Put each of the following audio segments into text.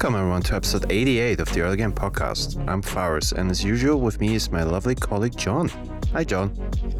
Welcome everyone to episode 88 of the Early Game Podcast. I'm Faris, and as usual, with me is my lovely colleague Jon. Hi, Jon.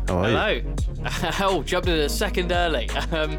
How Hello. oh, jumped in a second early. Um,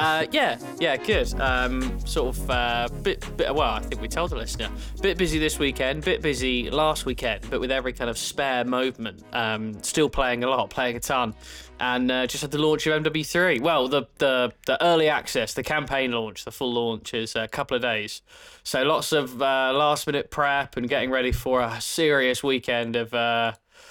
uh, yeah, yeah, good. Um, sort of uh, bit, bit. Well, I think we told the listener. Bit busy this weekend. Bit busy last weekend, but with every kind of spare movement. Um, still playing a lot, playing a ton, and uh, just had the launch of MW3. Well, the the the early access, the campaign launch, the full launch is a couple of days. So lots of uh, last minute prep and getting ready for a serious weekend of uh,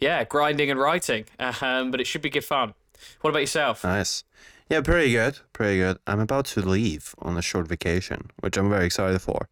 yeah, grinding and writing. Um, but it should be good fun. What about yourself? Nice. Yeah, pretty good. Pretty good. I'm about to leave on a short vacation, which I'm very excited for.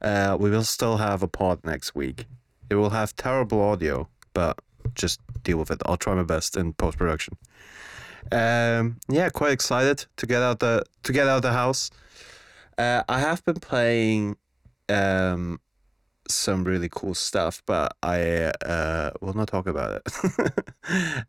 Uh, we will still have a pod next week. It will have terrible audio, but just deal with it. I'll try my best in post production. Um, yeah, quite excited to get out the to get out the house. Uh, I have been playing um, some really cool stuff, but I uh, will not talk about it. uh,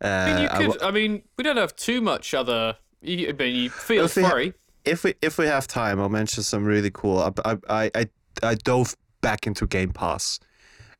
I mean, you could. wa- I mean, we don't have too much other. You, you feel If we ha- if we if we have time, I'll mention some really cool. I I I, I dove back into Game Pass,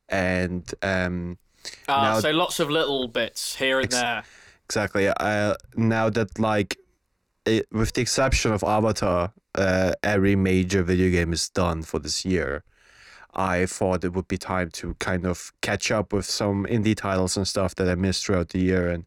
and um, Ah, now- so lots of little bits here and Ex- there. exactly. Uh, now that like, it, with the exception of Avatar, uh, every major video game is done for this year. I thought it would be time to kind of catch up with some indie titles and stuff that I missed throughout the year, and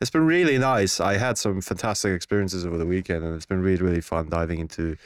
it's been really nice. I had some fantastic experiences over the weekend, and it's been really really fun diving into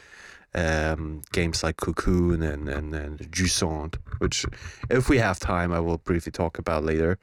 um, games like Cocoon and and and Jusant, which if we have time, I will briefly talk about later.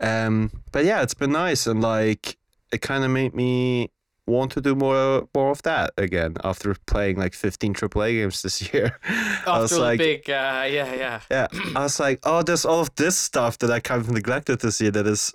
Um, but yeah, it's been nice, and like it kind of made me want to do more more of that again after playing like 15 AAA games this year. I was After like, the big, uh, yeah, yeah. yeah, I was like, oh, there's all of this stuff that I kind of neglected this year that is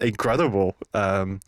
incredible. Um,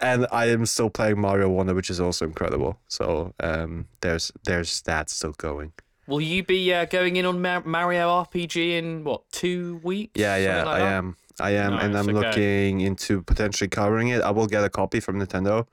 and I am still playing Mario Wonder, which is also incredible. So um, there's there's that still going. Will you be uh, going in on Mar- Mario RPG in what two weeks? Yeah, yeah, like I that? am. I am, and I'm okay. looking into potentially covering it. I will get a copy from Nintendo.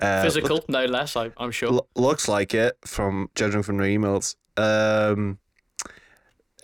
Uh, Physical, no less. I, I'm sure. L- looks like it from judging from the emails. Um,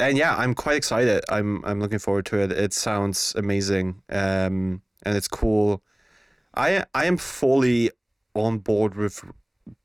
and yeah, I'm quite excited. I'm I'm looking forward to it. It sounds amazing. Um, and it's cool. I I am fully on board with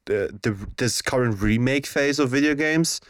the, the this current remake phase of video games.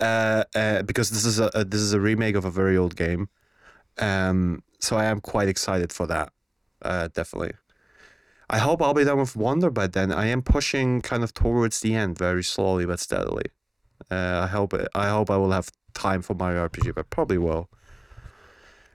Uh, uh, because this is a, a this is a remake of a very old game. Um, so I am quite excited for that. Uh, definitely. I hope I'll be done with Wonder by then. I am pushing kind of towards the end, very slowly but steadily. Uh, I hope I hope I will have time for Mario RPG, but probably will.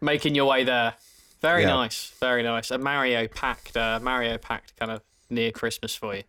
Making your way there. Very Yeah. nice. Very nice. A Mario packed, uh, Mario packed kind of near Christmas for you.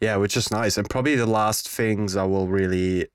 Yeah, which is nice, and probably the last things I will really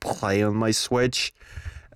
play on my Switch.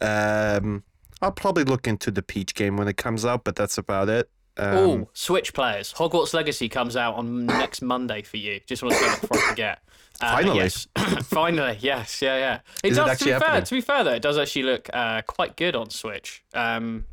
Um, I'll probably look into the Peach game when it comes out, but that's about it. Um, oh, Switch players. Hogwarts Legacy comes out on next Monday for you. Just want to say that before I forget. Uh, Finally. yes. finally, yes, yeah, yeah. It Is it does. actually to be fair, happening? to be fair though, it does actually look uh, quite good on Switch. Um,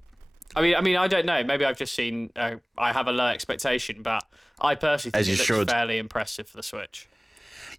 I mean, I mean, I don't know. Maybe I've just seen. Uh, I have a low expectation, but I personally think As it looks should. fairly impressive for the Switch.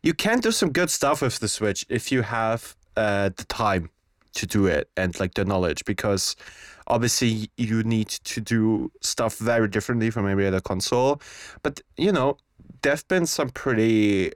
you can do some good stuff with the Switch if you have uh, the time to do it and like the knowledge because obviously you need to do stuff very differently from every other console. But you know there've been some pretty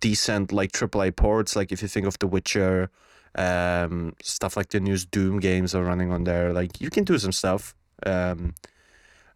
decent like AAA ports. Like if you think of The Witcher um, stuff like the new Doom games are running on there. Like you can do some stuff. Um,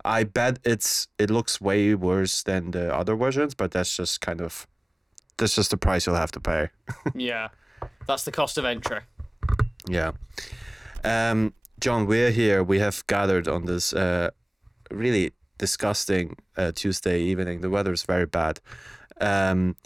I bet it's it looks way worse than the other versions but that's just kind of that's just the price you'll have to pay. yeah, that's the cost of entry. Yeah. Um, Jon, we're here. We have gathered on this uh, really disgusting uh, Tuesday evening. The weather is very bad. Um,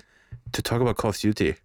to talk about Call of Duty,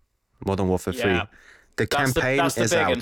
Modern Warfare Yeah. 3. The That's the- campaign that's the is out. un.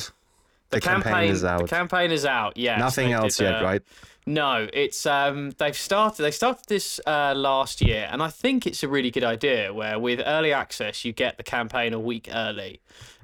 The, campaign, is out. The campaign is out. Yeah. Nothing else yet, right? No, it's um they've started they started this uh, last year and I think it's a really good idea where with early access you get the campaign a week early.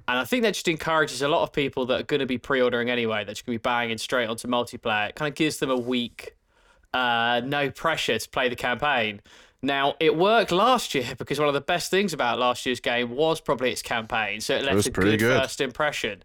And I think that just encourages a lot of people that are going to be pre-ordering anyway, that's going to be banging straight onto multiplayer. It kind of gives them a week uh, no pressure to play the campaign. Now, it worked last year because one of the best things about last year's game was probably its campaign. So it left was a good, good. first impression.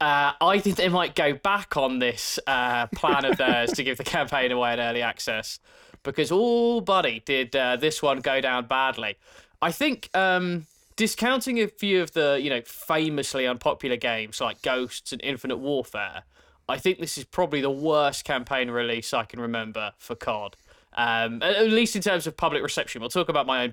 Uh, I think they might go back on this uh, plan of theirs to give the campaign away in early access because, oh, buddy, did uh, this one go down badly. I think um, discounting a few of the, you know, famously unpopular games like Ghosts and Infinite Warfare, I think this is probably the worst campaign release I can remember for COD. Um, at least in terms of public reception. We'll talk about my own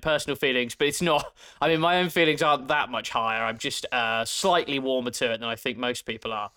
personal feelings, but it's not. I mean, my own feelings aren't that much higher. I'm just uh, slightly warmer to it than I think most people are.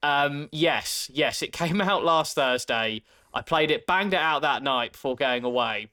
Um, yes, yes, it came out last Thursday. I played it, banged it out that night before going away,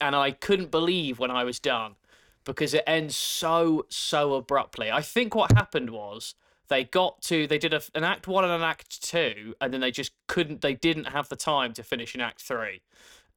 and I couldn't believe when I was done because it ends so so abruptly. I think what happened was they got to they did a, an act one and an act two and then they just couldn't they didn't have the time to finish an act three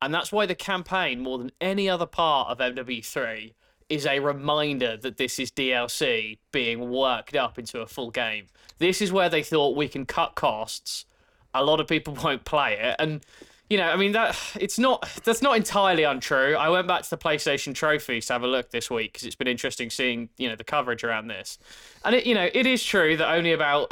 and that's why the campaign, more than any other part of MW3, is a reminder that this is DLC being worked up into a full game. This is where they thought we can cut costs. A lot of people won't play it. And you know, I mean that it's not that's not entirely untrue. I went back to the PlayStation trophies to have a look this week because it's been interesting seeing you know the coverage around this, and it you know it is true that only about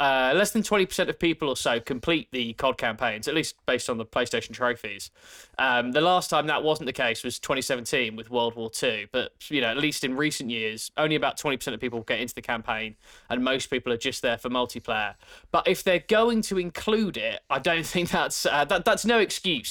uh, less than twenty percent of people or so complete the COD campaigns, at least based on the PlayStation trophies. Um, the last time that wasn't the case was 2017 with World War II, but you know at least in recent years, only about twenty percent of people get into the campaign, and most people are just there for multiplayer. But if they're going to include it, I don't think that's uh, that that's no excuse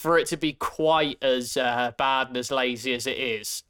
for it to be quite as uh, bad and as lazy as it is.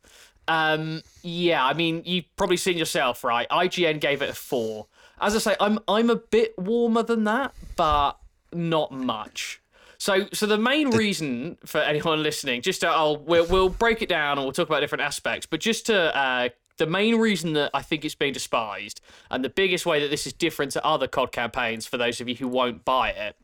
Um, yeah, I mean, you've probably seen yourself, right? IGN gave it a four. As I say, I'm I'm a bit warmer than that, but not much. So, so the main reason for anyone listening, just to, I'll we'll, we'll break it down and we'll talk about different aspects, but just to uh, the main reason that I think it's being despised, and the biggest way that this is different to other COD campaigns, for those of you who won't buy it,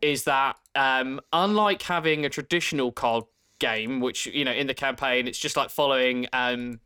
is that um, unlike having a traditional COD game, which you know in the campaign it's just like following um,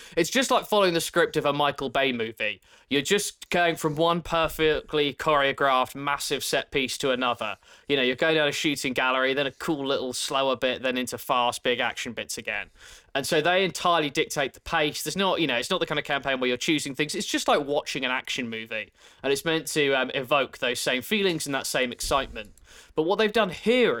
it's just like following the script of a Michael Bay movie. You're just going from one perfectly choreographed massive set piece to another. You know, you're going down a shooting gallery, then a cool little slower bit, then into fast big action bits again. And so they entirely dictate the pace. There's not, you know, it's not the kind of campaign where you're choosing things. It's just like watching an action movie, and it's meant to um, evoke those same feelings and that same excitement. But what they've done here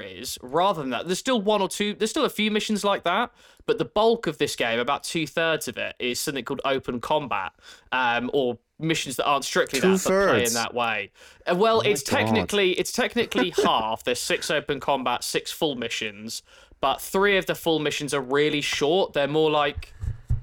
is, rather than that, there's still one or two, there's still a few missions like that, but the bulk of this game, about two thirds of it, is something called open combat, um, or missions that aren't strictly that, but play in that way. Uh, well, oh it's technically it's technically half. There's six open combat, six full missions, but three of the full missions are really short. They're more like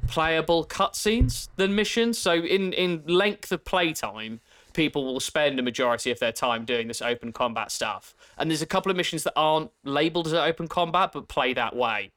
playable cutscenes than missions. So in in length of playtime, people will spend a majority of their time doing this open combat stuff. And there's a couple of missions that aren't labeled as open combat but play that way.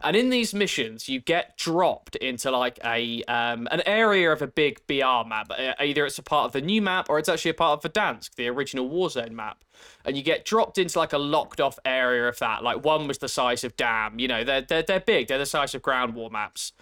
And in these missions, you get dropped into like a um, an area of a big BR map. Either it's a part of the new map or it's actually a part of Verdansk, the original Warzone map. And you get dropped into like a locked off area of that. Like one was the size of Dam. You know, they're they're they're big. They're the size of ground war maps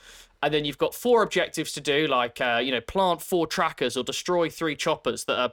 and then you've got four objectives to do, like uh, you know, plant four trackers or destroy three choppers that are,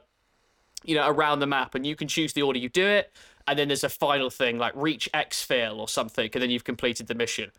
you know, around the map, and you can choose the order you do it. And then there's a final thing like reach exfil or something, and then you've completed the mission.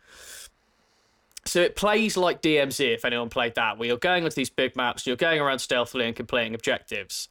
So it plays like DMZ if anyone played that, where you're going onto these big maps, you're going around stealthily and completing objectives.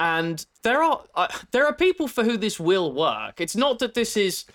And there are uh, there are people for who this will work. It's not that this is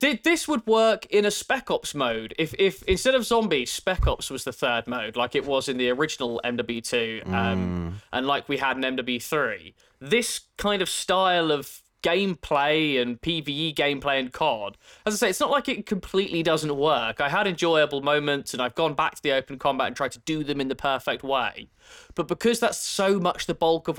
this would work in a Spec Ops mode. If if instead of zombies, Spec Ops was the third mode, like it was in the original MW2, um, mm. and like we had in MW3. This kind of style of gameplay and PVE gameplay and COD. As I say, it's not like it completely doesn't work. I had enjoyable moments and I've gone back to the open combat and tried to do them in the perfect way. But because that's so much the bulk of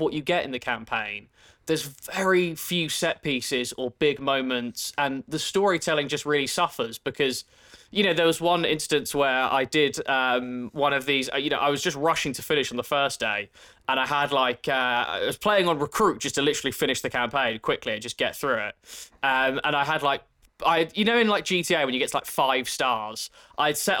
what you get in the campaign, there's very few set pieces or big moments, and the storytelling just really suffers because. You know, there was one instance where I did um, one of these. Uh, you know, I was just rushing to finish on the first day, and I had like uh, I was playing on recruit just to literally finish the campaign quickly and just get through it. Um, and I had like I, you know, in like GTA when you get to like five stars, I'd set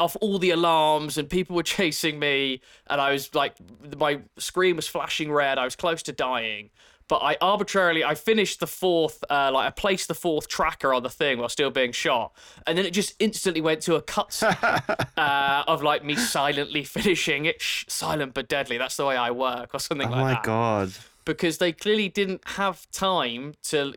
off all the alarms and people were chasing me, and I was like, my screen was flashing red. I was close to dying, but I arbitrarily I finished the fourth, uh, like I placed the fourth tracker on the thing while still being shot, and then it just instantly went to a cutscene uh, of like me silently finishing it, Shh, silent but deadly. That's the way I work, or something Oh like that. Oh my god. because they clearly didn't have time to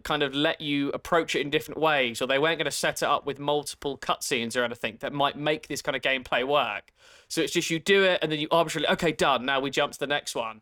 kind of let you approach it in different ways, or they weren't going to set it up with multiple cutscenes or anything that might make this kind of gameplay work. So it's just you do it and then you arbitrarily, okay, done. Now we jump to the next one.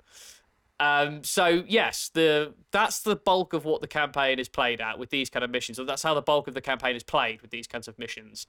Um, so yes, the that's the bulk of what the campaign is played at with these kind of missions. So that's how the bulk of the campaign is played with these kinds of missions.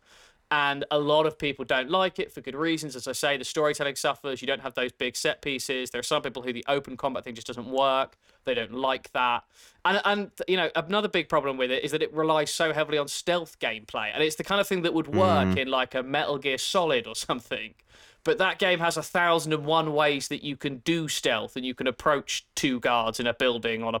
And a lot of people don't like it for good reasons. As I say, the storytelling suffers. You don't have those big set pieces. There are some people who the open combat thing just doesn't work. They don't like that. And and you know another big problem with it is that it relies so heavily on stealth gameplay, and it's the kind of thing that would work in like a Metal Gear Solid or something. But that game has a thousand and one ways that you can do stealth and you can approach two guards in a building on a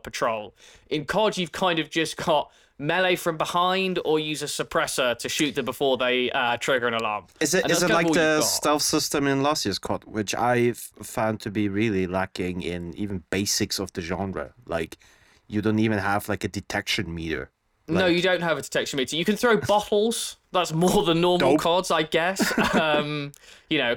patrol. In COD, you've kind of just got melee from behind or use a suppressor to shoot them before they uh, trigger an alarm. Is it is it like the stealth system in last year's COD, which I found to be really lacking in even basics of the genre? Like, you don't even have like a detection meter. No, you don't have a detection meter. You can throw bottles. That's more than normal Dope. CODs, I guess. um, you know,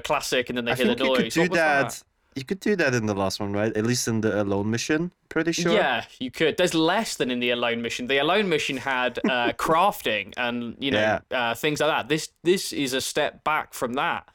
classic, and then they I hear the think you could noise. do What was that. You could do that in the last one, right? At least in the alone mission. Pretty sure. Yeah, you could. There's less than in the alone mission. The alone mission had uh, crafting and you know uh, things like that. This this is a step back from that.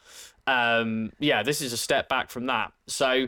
Um, yeah, this is a step back from that. So,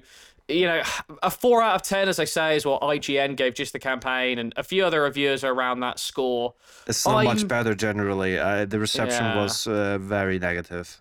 you know, a four out of ten, as I say, is what IGN gave just the campaign, and a few other reviewers are around that score. It's not much I'm- better generally. Uh, the reception Yeah. was uh, very negative.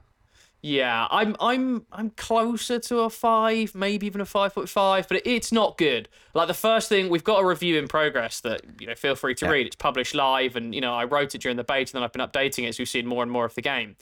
Yeah, I'm I'm I'm closer to a five, maybe even a five foot five, but it's not good. Like the first thing, we've got a review in progress that you know feel free to read. It's published live, and you know I wrote it during the beta, and then I've been updating it as we've seen more and more of the game.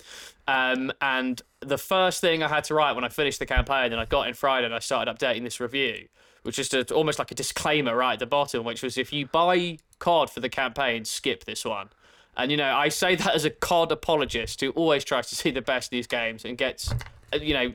Um, and the first thing I had to write when I finished the campaign, and I got in Friday, and I started updating this review, which is almost like a disclaimer right at the bottom, which was if you buy COD for the campaign, skip this one. And you know, I say that as a COD apologist who always tries to see the best in these games and gets, uh, you know,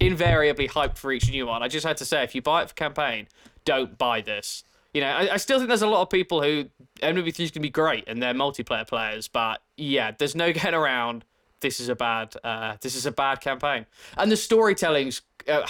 invariably hyped for each new one. I just had to say, if you buy it for campaign, don't buy this. You know, I, I still think there's a lot of people who MW3 is going to be great and they're multiplayer players, but yeah, there's no getting around. This is a bad, uh, this is a bad campaign, and the storytelling's. Uh,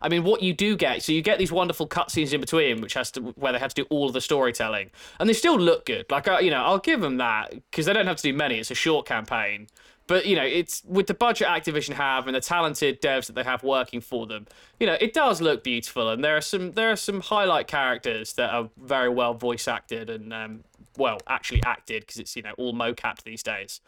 I mean, what you do get, so you get these wonderful cutscenes in between, which has to where they have to do all of the storytelling, and they still look good. Like, uh, you know, I'll give them that because they don't have to do many. It's a short campaign, but you know, it's with the budget Activision have and the talented devs that they have working for them. You know, it does look beautiful, and there are some there are some highlight characters that are very well voice acted and um, well actually acted because it's you know all mocapped these days.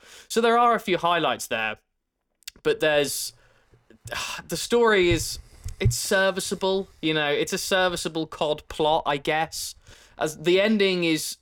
So there are a few highlights there, but there's the story is it's serviceable. You know, it's a serviceable COD plot, I guess. As the ending is,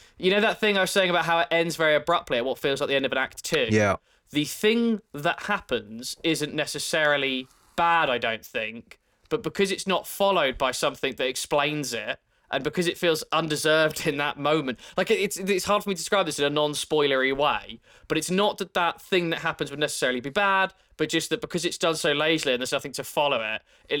you know, that thing I was saying about how it ends very abruptly at what feels like the end of an act two Yeah. the thing that happens isn't necessarily bad, I don't think, but because it's not followed by something that explains it, and because it feels undeserved in that moment, like it's it's hard for me to describe this in a non-spoilery way. But it's not that that thing that happens would necessarily be bad, but just that because it's done so lazily and there's nothing to follow it, it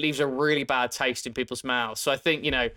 leaves a really bad taste in people's mouths. So I think you know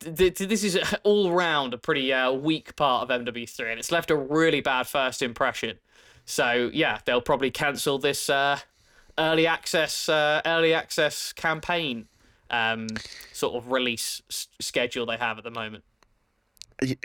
th- th- this is all round a pretty uh, weak part of MW3, and it's left a really bad first impression. So yeah, they'll probably cancel this uh, early access uh, early access campaign um, sort of release s- schedule they have at the moment.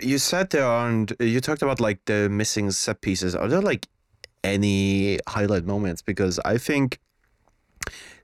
You said there aren't. You talked about like the missing set pieces. Are there like any highlight moments? Because I think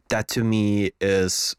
that to me is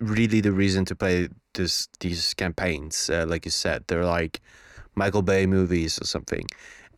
really the reason to play this these campaigns. Uh, like you said, they're like Michael Bay movies or something,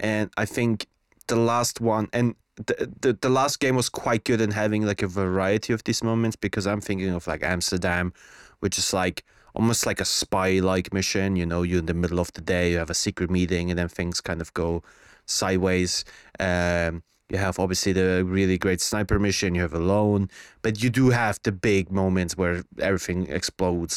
and I think the last one and. The, the, the last game was quite good in having like a variety of these moments because I'm thinking of like Amsterdam, which is like almost like a spy like mission. You know, you're in the middle of the day, you have a secret meeting, and then things kind of go sideways. Um, you have obviously the really great sniper mission, you have alone, but you do have the big moments where everything explodes.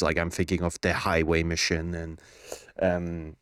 Like I'm thinking of the highway mission and um,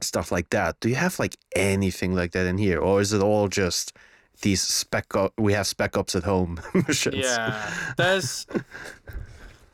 stuff like that. Do you have like anything like that in here, or is it all just these spec op- we have spec ops at home missions? Yeah, there's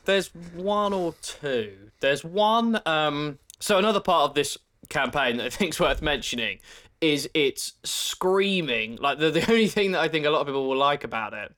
there's one or two. There's one. Um, so another part of this campaign that I think's worth mentioning is it's screaming. Like the the only thing that I think a lot of people will like about it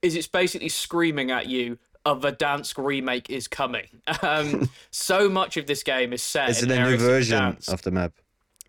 is it's basically screaming at you. Of a Verdansk remake is coming. Um, so much of this game is set. Is in it a new version of the map?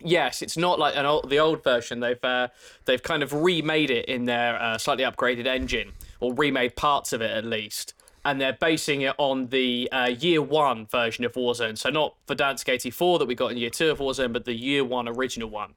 Yes, it's not like an old, the old version. They've uh, they've kind of remade it in their uh, slightly upgraded engine, or remade parts of it at least, and they're basing it on the uh, year one version of Warzone. So not Verdansk 84 that we got in year two of Warzone, but the year one original one.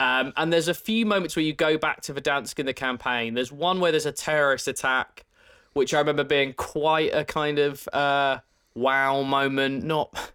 Um, and there's a few moments where you go back to Verdansk in the campaign. There's one where there's a terrorist attack, which I remember being quite a kind of uh, wow moment. Not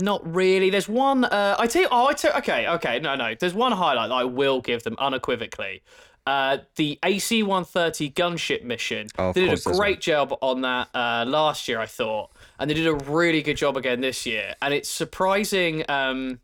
not really. There's one. Uh, I tell you. Oh, I tell. Okay, okay. No, no. There's one highlight that I will give them unequivocally. Uh, the AC-130 gunship mission. Oh, they did a great job on that uh, last year, I thought, and they did a really good job again this year. And it's surprising. Um,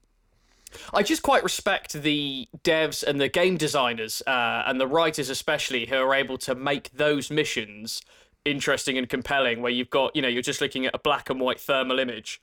I just quite respect the devs and the game designers uh, and the writers, especially, who are able to make those missions interesting and compelling. Where you've got, you know, you're just looking at a black and white thermal image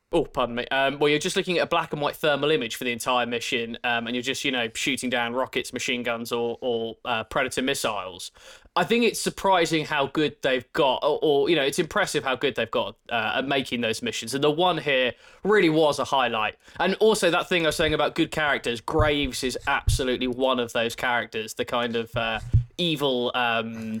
Oh, pardon me. Um, well, you're just looking at a black and white thermal image for the entire mission, um, and you're just, you know, shooting down rockets, machine guns, or, or uh, predator missiles. I think it's surprising how good they've got, or, or you know, it's impressive how good they've got uh, at making those missions. And the one here really was a highlight. And also that thing I was saying about good characters, Graves is absolutely one of those characters, the kind of uh, evil um,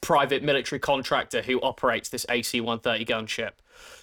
private military contractor who operates this AC-130 gunship.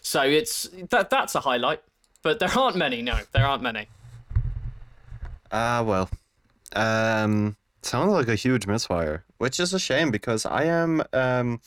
So it's that that's a highlight, but there aren't many. No, there aren't many. Ah, well. Um, sounds like a huge misfire, which is a shame because I am, um,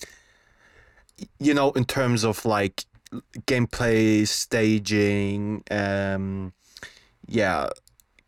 you know, in terms of like gameplay, staging, um, yeah,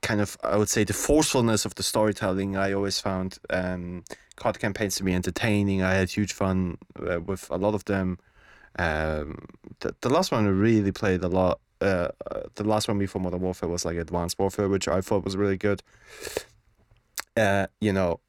kind of, I would say the forcefulness of the storytelling. I always found um, COD campaigns to be entertaining. I had huge fun uh, with a lot of them. Um, the, the last one I really played a lot. Uh, uh, the last one before Modern Warfare was like Advanced Warfare, which I thought was really good. Uh, you know,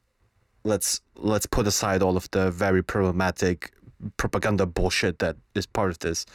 let's let's put aside all of the very problematic propaganda bullshit that is part of this.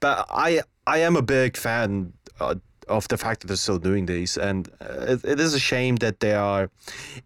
But I I am a big fan uh, of the fact that they're still doing these, and uh, it, it is a shame that they are.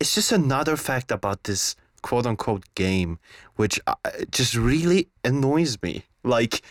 It's just another fact about this quote unquote game, which uh, just really annoys me. Like,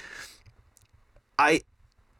I,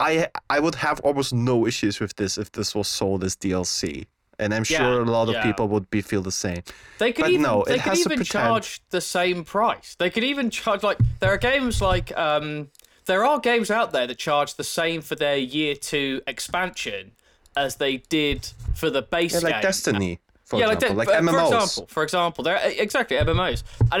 I, I would have almost no issues with this if this was sold as DLC, and I'm Yeah, sure a lot of yeah. people would be feel the same. They could But even no, they it could even charge the same price. They could even charge like there are games like um there are games out there that charge the same for their year two expansion as they did for the base Yeah, like game. Destiny, for yeah, example, like, like, that- MMOs. For example, for example, they're exactly MMOs, and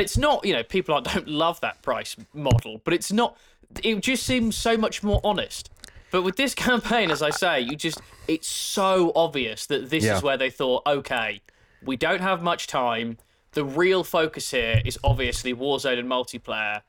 it's not you know people don't love that price model, but it's not. It just seems so much more honest. But with this campaign, as I say, you just it's so obvious that this Yeah. is where they thought, okay, we don't have much time. The real focus here is obviously Warzone and multiplayer.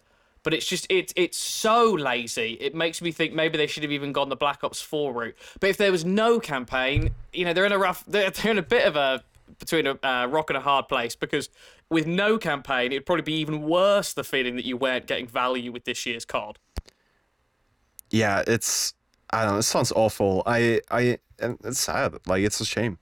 But it's just it's it's so lazy. It makes me think maybe they should have even gone the Black Ops 4 route. But if there was no campaign, you know, they're in a rough they're, they're in a bit of a between a uh, rock and a hard place because with no campaign, it'd probably be even worse the feeling that you weren't getting value with this year's COD. yeah, it's I don't know. It sounds awful. I I and it's sad. Like it's a shame.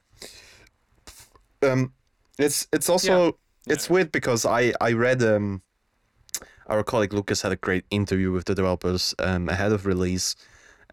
Um, it's it's also it's weird because I I read um our colleague Lucas had a great interview with the developers um ahead of release.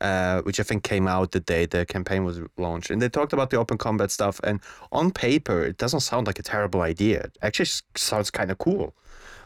Uh, which I think came out the day the campaign was launched, and they talked about the open combat stuff. And on paper, it doesn't sound like a terrible idea. It actually sounds kind of cool.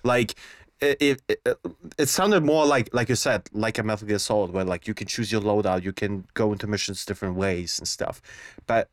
Like it, it, it, it sounded more like like you said like a metal gear solid where like you can choose your loadout you can go into missions different ways and stuff but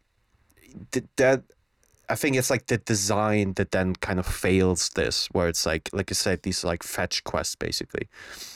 th- that i think it's like the design that then kind of fails this where it's like like you said these like fetch quests basically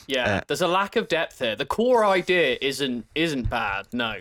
Yeah, Uh, there's a lack of depth here. The core idea isn't isn't bad. No.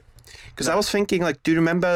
because i was thinking like do you remember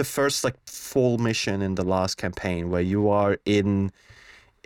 the first like full mission in the last campaign where you are in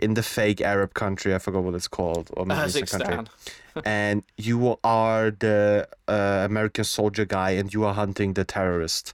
in the fake arab country i forgot what it's called or country Kazakhstan. and you are the uh, American soldier guy, and you are hunting the terrorist,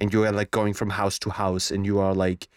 and you are like going from house to house, and you are like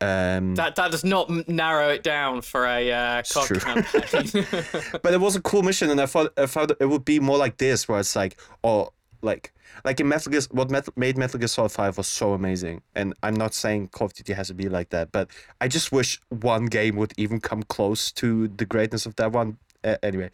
Um, That that does not m- narrow it down for a uh, true. campaign. but it was a cool mission, and I thought I thought it would be more like this, where it's like, oh, like like in Metal Gear, what Metal, made Metal Gear Solid Five was so amazing, and I'm not saying Call of Duty has to be like that, but I just wish one game would even come close to the greatness of that one. Uh, anyway,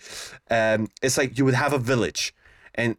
um, it's like you would have a village, and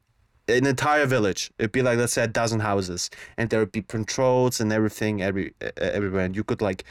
an entire village. It'd be like let's say a dozen houses, and there would be patrols and everything every uh, everywhere, and you could like,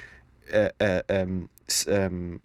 uh, uh, um, um,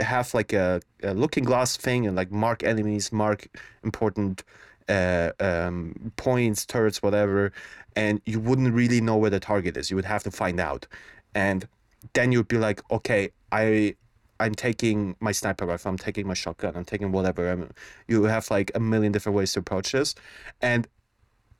have like a, a looking glass thing and like mark enemies, mark important uh, um, points, turrets, whatever, and you wouldn't really know where the target is. You would have to find out, and then you'd be like, okay, I. I'm taking my sniper rifle. I'm taking my shotgun. I'm taking whatever. I'm, you have like a million different ways to approach this, and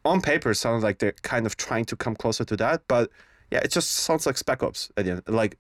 on paper, it sounds like they're kind of trying to come closer to that. But yeah, it just sounds like Spec Ops at the end. Like,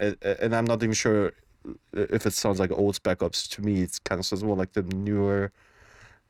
uh, uh, and I'm not even sure if it sounds like old Spec Ops. To me, it kind of sounds more like the newer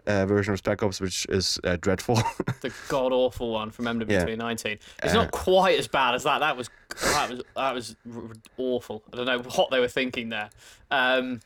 uh, version of Spec Ops, which is uh, dreadful. the god awful one from MW Yeah. It's Uh, not quite as bad as that. That was that was that was r- r- awful. I don't know what they were thinking there. Um,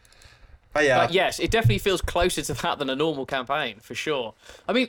but yeah, But yes, it definitely feels closer to that than a normal campaign for sure. I mean,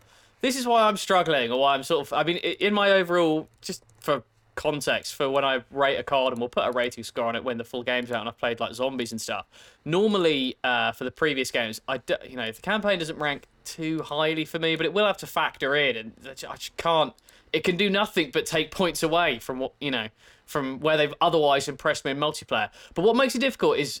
this is why I'm struggling, or why I'm sort of. I mean, in my overall, just for context, for when I rate a COD, and we'll put a rating score on it when the full game's out, and I've played like zombies and stuff. Normally, uh, for the previous games, I do, you know, the campaign doesn't rank too highly for me, but it will have to factor in, and I just can't. It can do nothing but take points away from what you know, from where they've otherwise impressed me in multiplayer. But what makes it difficult is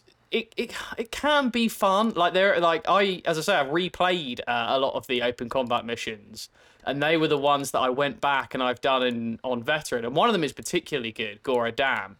it, it it can be fun. Like there, like I, as I say, I've replayed uh, a lot of the open combat missions, and they were the ones that I went back and I've done in on veteran, and one of them is particularly good, Gora Dam.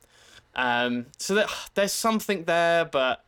Um, so that there's something there, but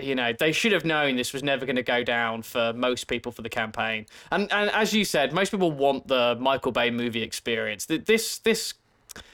you know they should have known this was never going to go down for most people for the campaign. And and as you said, most people want the Michael Bay movie experience. Th- This this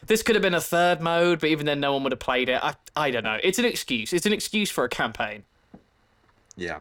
this could have been a third mode, but even then, no one would have played it. I, I don't know. It's an excuse. It's an excuse for a campaign. yeah,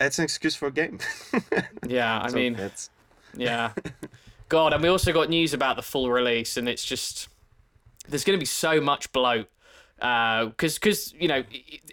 it's an excuse for a game. Yeah, I So mean, it's yeah. God, and we also got news about the full release, and it's just there's going to be so much bloat because because you know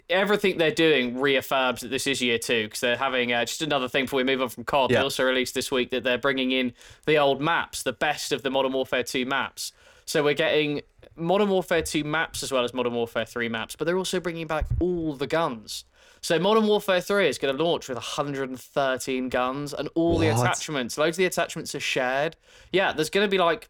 everything they're doing reaffirms that this is year two because they're having uh, just another thing before we move on from COD. They also released this week that they're bringing in the old maps, the best of the Modern Warfare 2 maps. So we're getting Modern Warfare 2 maps as well as Modern Warfare 3 maps, but they're also bringing back all the guns. So Modern Warfare 3 is going to launch with 113 guns and all the attachments. Loads of the attachments are shared. Yeah, there's going to be like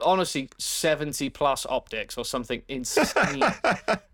honestly 70 plus optics or something insane.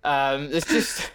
um, it's just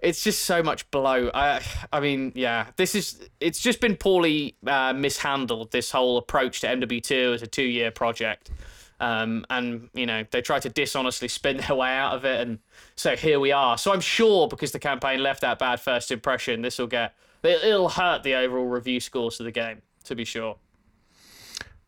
it's just so much blow. I I mean, yeah, this is it's just been poorly uh, mishandled. This whole approach to MW2 as a two-year project, um, and you know they tried to dishonestly spin their way out of it, and so here we are. So I'm sure because the campaign left that bad first impression, this will get it- it'll hurt the overall review scores of the game. To be sure.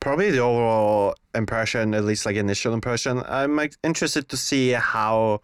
probably the overall impression, at least like initial impression. I'm interested to see how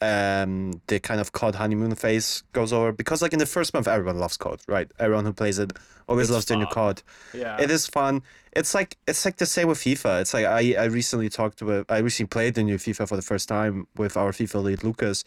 um the kind of COD honeymoon phase goes over because like in the first month everyone loves COD, right? Everyone who plays it always It's loves the new fun. COD. Yeah. It is fun. It's like it's like the same with FIFA. It's like I, I recently talked with I recently played the new FIFA for the first time with our FIFA lead Lucas,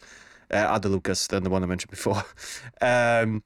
uh, other Lucas than the one I mentioned before. Um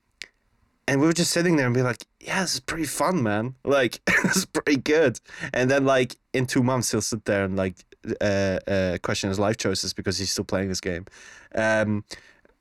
and we were just sitting there and be like, yeah, this is pretty fun, man. Like, this is pretty good. And then, like, in two months, he'll sit there and, like, uh, uh, question his life choices because he's still playing this game. Um,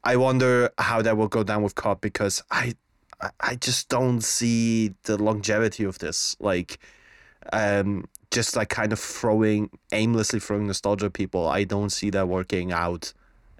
I wonder how that will go down with COD because I, I- just don't see the longevity of this. Like, um, just like kind of throwing, aimlessly throwing nostalgia at people. I don't see that working out.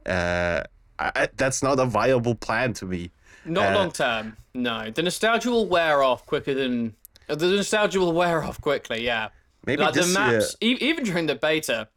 Uh, I- that's not a viable plan to me. Not Uh, long term. No, the nostalgia will wear off quicker than the nostalgia will wear off quickly. Yeah, Maybe like the maps, e- even during the beta.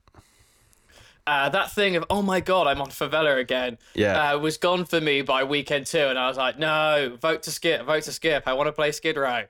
Uh, that thing of oh my god, I'm on favela again. Yeah. uh, was gone for me by weekend two, and I was like, no, vote to skip, vote to skip. I want to play Skid Row.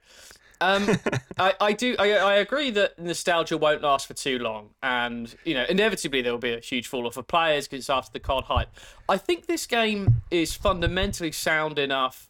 Um, I, I do I, I agree that nostalgia won't last for too long, and you know inevitably there will be a huge fall off of players because it's after the COD hype. I think this game is fundamentally sound enough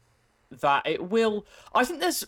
that it will. I think there's.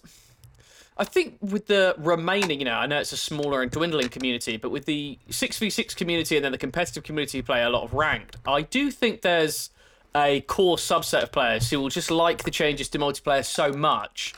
I think with the remaining, you know, I know it's a smaller and dwindling community, but with the 6v6 community and then the competitive community play a lot of ranked, I do think there's a core subset of players who will just like the changes to multiplayer so much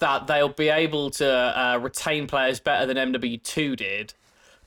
that they'll be able to uh, retain players better than MW2 did.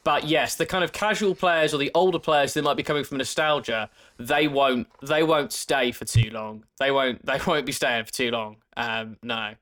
But yes, the kind of casual players or the older players that might be coming from nostalgia, they won't they won't stay for too long. They won't they won't be staying for too long. Um, no.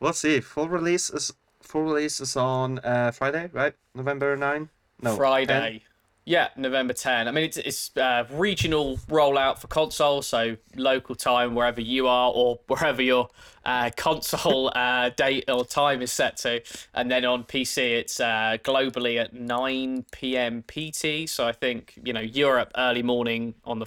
We'll see. Full release is full release is on uh, Friday, right? November nine. No, Friday. 10? Yeah, November 10. I mean, it's, it's uh, regional rollout for console, so local time wherever you are or wherever your uh, console uh, date or time is set to. And then on PC, it's uh, globally at 9 p.m. PT. So I think, you know, Europe early morning on the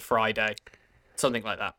Friday, something like that.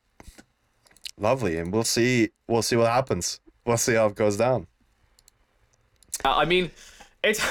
Lovely, and we'll see. We'll see what happens. We'll see how it goes down. Uh, I mean, it's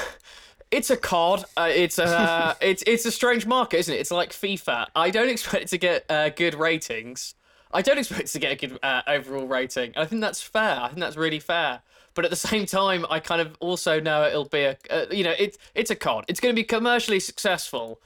it's a COD. Uh, it's a it's it's a strange market, isn't it? It's like FIFA. I don't expect it to get uh, good ratings. I don't expect it to get a good uh, overall rating. I think that's fair. I think that's really fair. But at the same time, I kind of also know it'll be a uh, you know it's it's a COD. It's going to be commercially successful,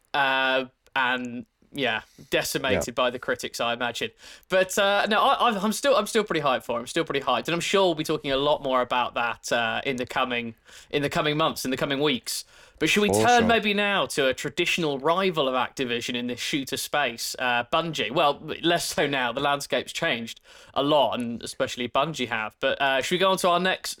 uh, and yeah, decimated Yeah. by the critics, I imagine. But uh, no, I, I'm still I'm still pretty hyped for it. I'm still pretty hyped, and I'm sure we'll be talking a lot more about that uh, in the coming in the coming months, in the coming weeks. But should we For turn maybe now to a traditional rival of Activision in this shooter space, uh, Bungie? Well, less so now. The landscape's changed a lot, and especially Bungie have. But uh, should we go on to our next,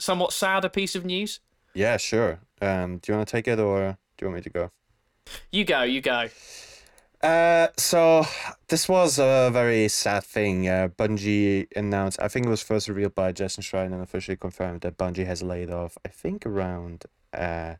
somewhat sadder piece of news? Yeah, sure. Um, do you want to take it or do you want me to go? You go, you go. Uh, so this was a very sad thing. Uh, Bungie announced, I think it was first revealed by Jason Schreier and officially confirmed that Bungie has laid off, I think, around uh,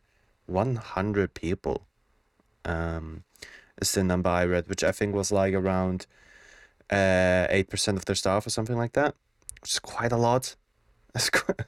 100 people. Um, is the number I read, which I think was like around uh, 8% of their staff or something like that, which is quite a lot. That's quite,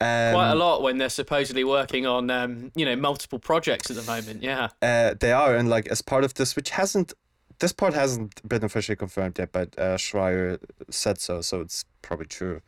um, Quite a lot when they're supposedly working on, um, you know, multiple projects at the moment. Yeah. Uh, they are, and like as part of this, which hasn't, this part hasn't been officially confirmed yet, but uh, Schreier said so, so it's probably true.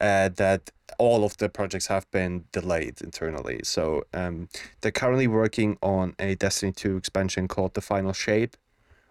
Uh, that all of the projects have been delayed internally. So um, they're currently working on a Destiny Two expansion called the Final Shape,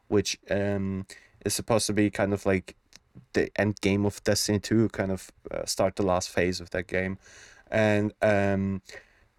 which um is supposed to be kind of like the end game of Destiny Two, kind of uh, start the last phase of that game, and um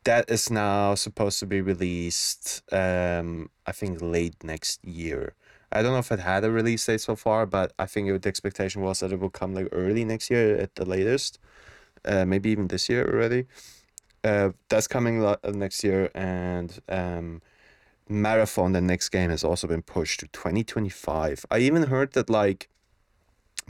that is now supposed to be released um i think late next year. I don't know if it had a release date so far but i think it, the expectation was that it will come like early next year at the latest uh maybe even this year already. Uh that's coming lo- uh, next year and um marathon the next game has also been pushed to 2025 i even heard that like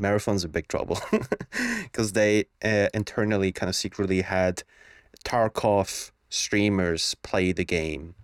marathon's in big trouble because they uh, internally kind of secretly had Tarkov streamers play the game,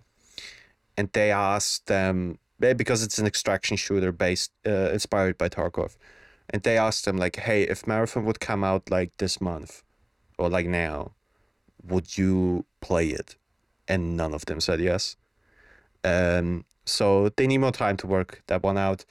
and they asked them eh, because it's an extraction shooter based uh, inspired by Tarkov, and they asked them like, "Hey, if Marathon would come out like this month, or like now, would you play it?" And none of them said yes. Um, so they need more time to work that one out.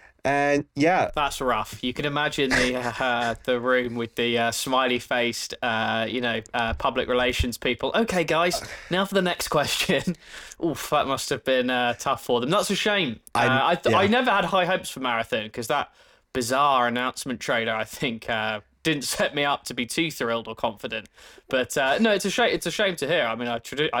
And yeah, That's rough. You can imagine the uh, the room with the uh, smiley faced, uh, you know, uh, public relations people. Okay, guys, now for the next question. Oof, that must have been uh, tough for them. That's a shame. Uh, I th- yeah. I never had high hopes for Marathon because that bizarre announcement trailer, I think, uh, didn't set me up to be too thrilled or confident. But uh, no, it's a shame. It's a shame to hear. I mean, I tradi- I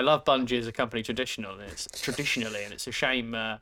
love Bungie as a company traditionally. It's traditionally, and it's a shame. Uh,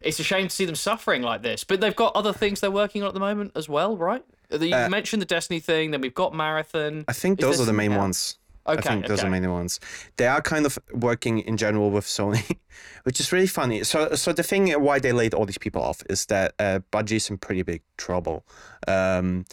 it's a shame to see them suffering like this. But they've got other things they're working on at the moment as well, right? You mentioned the Destiny thing. Then we've got Marathon. Uh, I think Is those are the main something ones. Okay, I think those are okay. the main ones. They are kind of working in general with Sony, which is really funny. So, so the thing why they laid all these people off is that uh, Bungie's in pretty big trouble. Um,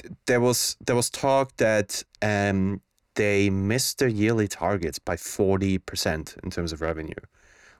th- there was there was talk that um, they missed their yearly targets by forty percent in terms of revenue,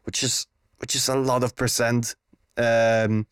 which is which is a lot of percent, um,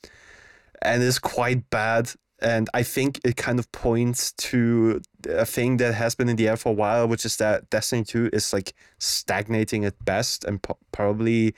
and is quite bad. And I think it kind of points to a thing that has been in the air for a while, which is that Destiny 2 is like stagnating at best and po- probably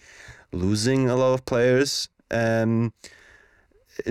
losing a lot of players. Um,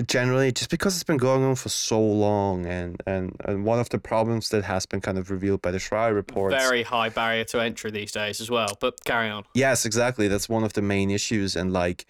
generally just because it's been going on for so long and and and one of the problems that has been kind of revealed by the Schreier reports Very high barrier to entry these days as well. But carry on. Yes, exactly. That's one of the main issues. And like,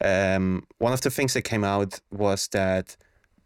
um, one of the things that came out was that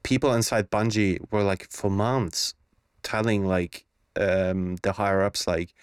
people inside Bungie were like for months telling like um, the higher ups like,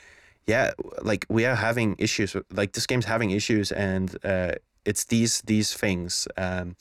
yeah, like we are having issues. Like this game's having issues, and uh, it's these these things. Um,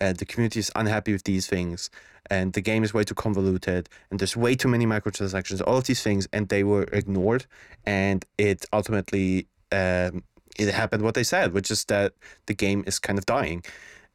uh, the community is unhappy with these things, and the game is way too convoluted, and there's way too many microtransactions. All of these things, and they were ignored, and it ultimately um, it happened what they said, which is that the game is kind of dying,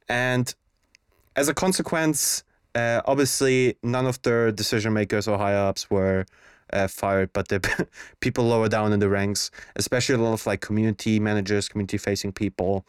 and as a consequence, uh, obviously none of their decision makers or high ups were uh, fired, but the people lower down in the ranks, especially a lot of like community managers, community facing people,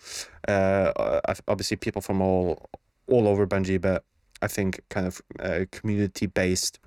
uh, uh, obviously people from all all over Bungie, but I think kind of uh, community based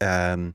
um,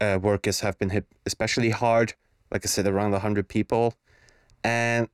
uh, workers have been hit especially hard. Like I said, around hundred people, and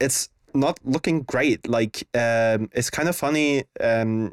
it's not looking great. Like um, it's kind of funny. Um,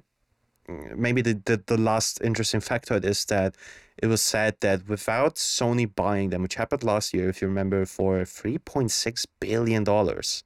maybe the, the the last interesting factor is that it was said that without Sony buying them, which happened last year, if you remember, for three point six billion dollars,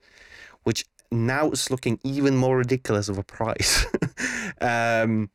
which now it's looking even more ridiculous of a price. um,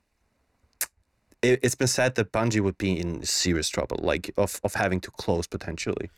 it, it's been said that Bungie would be in serious trouble, like of, of having to close potentially.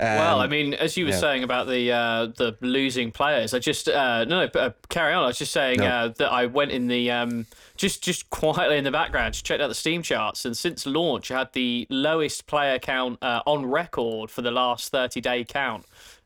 well, I Um, mean, as you were yeah. saying about the uh, the losing players, I just uh, no, no, uh, carry on. I was just saying No. uh, that I went in the um, just just quietly in the background, just checked out the Steam charts, and since launch, I had the lowest player count uh, on record for the last thirty day count.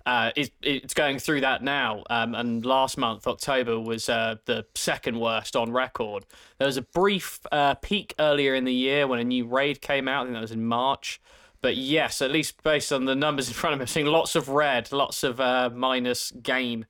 Uh, it's, it's going through that now, um, and last month October was uh, the second worst on record. There was a brief uh, peak earlier in the year when a new raid came out. I think that was in March. But yes, at least based on the numbers in front of me, I'm seeing lots of red, lots of uh, minus gain,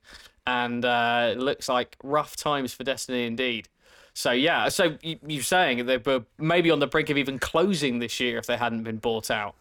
and uh, it looks like rough times for Destiny indeed. So yeah, so you, you're saying they were maybe on the brink of even closing this year if they hadn't been bought out.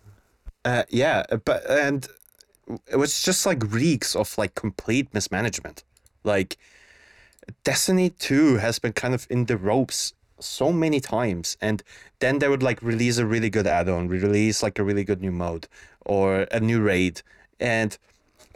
Uh, yeah, but and it was just like reeks of like complete mismanagement. Like Destiny 2 has been kind of in the ropes so many times and then they would like release a really good add-on, release like a really good new mode or a new raid and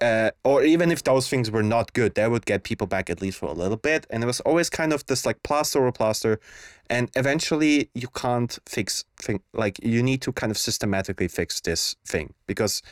uh, or even if those things were not good, they would get people back at least for a little bit. And it was always kind of this like plaster or plaster. And eventually you can't fix thing like you need to kind of systematically fix this thing because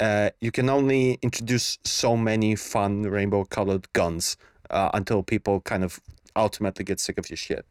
uh, you can only introduce so many fun rainbow colored guns uh, until people kind of ultimately get sick of your shit.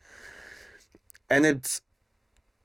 And it's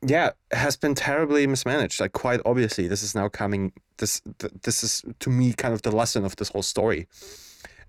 yeah, has been terribly mismanaged. Like quite obviously, this is now coming. This th- this is to me kind of the lesson of this whole story.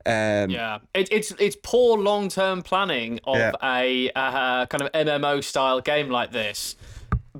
Um, Yeah, it, it's it's poor long term planning of Yeah. a uh, kind of MMO style game like this.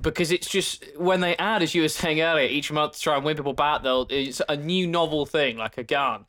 Because it's just when they add, as you were saying earlier, each month to try and win people back, they'll it's a new novel thing like a gun.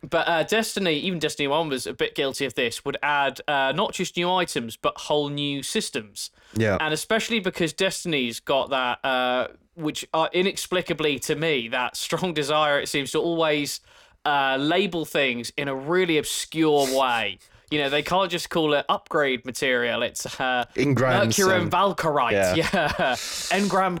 But uh, Destiny, even Destiny One was a bit guilty of this. Would add uh, not just new items, but whole new systems. Yeah. and especially because Destiny's got that, uh, which uh, inexplicably to me, that strong desire it seems to always uh, label things in a really obscure way. You know, they can't just call it upgrade material. It's uh, Engrams Mercurium Valkyrite. Yeah. Yeah. Engram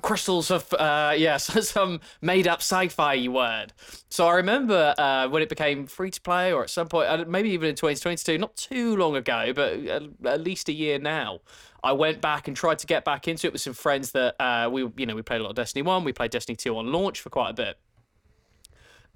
crystals of, uh, yeah, so some made up sci fi word. So I remember uh, when it became free to play, or at some point, uh, maybe even in 2022, not too long ago, but at, at least a year now. I went back and tried to get back into it with some friends that uh, we, you know, we played a lot of Destiny One, we played Destiny Two on launch for quite a bit,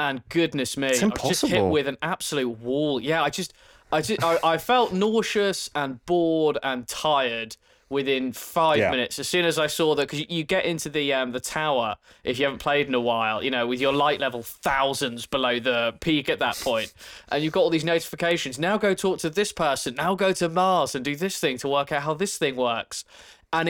and goodness me, I was just hit with an absolute wall. Yeah, I just, I just, I, I felt nauseous and bored and tired within five Yeah. minutes as soon as I saw that because you get into the um the tower if you haven't played in a while, you know, with your light level thousands below the peak at that point, and you've got all these notifications. Now go talk to this person. Now go to Mars and do this thing to work out how this thing works, and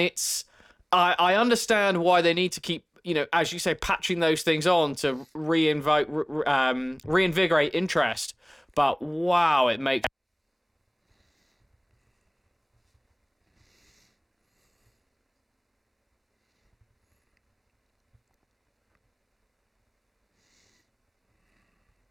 it's. I, I understand why they need to keep, you know, as you say, patching those things on to reinvite, re- um, reinvigorate interest. But wow, it makes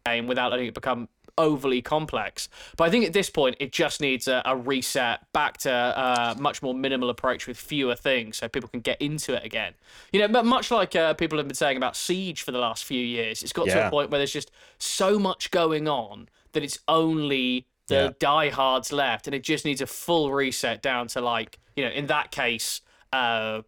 game without letting it become overly complex. But I think at this point, it just needs a, a reset back to a much more minimal approach with fewer things so people can get into it again. You know, but much like uh, people have been saying about Siege for the last few years, it's got to a point where there's just so much going on that it's only the Yeah. diehards left, and it just needs a full reset down to like, you know, in that case, uh,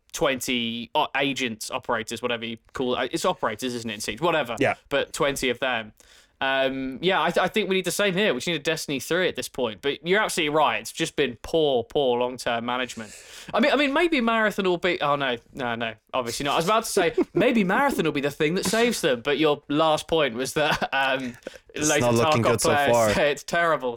20 o- agents, operators, whatever you call it. It's operators, isn't it, in Siege? Whatever. Yeah. But 20 of them. Um, yeah, I, th- I think we need the same here. We just need a Destiny 3 at this point. But you're absolutely right. It's just been poor, poor long term management. I mean, I mean, maybe Marathon will be. Oh, no, no, no, obviously not. I was about to say maybe Marathon will be the thing that saves them. But your last point was that um, later not looking Tarkov good so far. say it's terrible.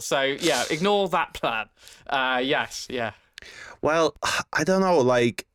So, yeah, ignore that plan. Uh, yes, yeah. Well, I don't know. Like,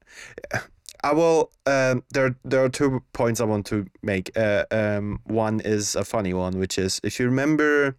I will. Um, there, there are two points I want to make. Uh, um, one is a funny one, which is if you remember,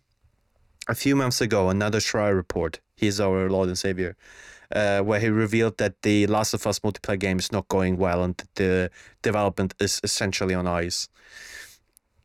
a few months ago, another Schreier report. He's our Lord and Savior. Uh, where he revealed that the Last of Us multiplayer game is not going well and that the development is essentially on ice.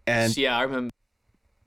And yeah, I remember.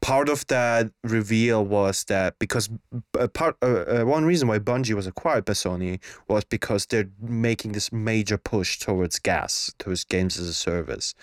Part of that reveal was that because uh, part uh, uh, one reason why Bungie was acquired by Sony was because they're making this major push towards gas, towards games as a service,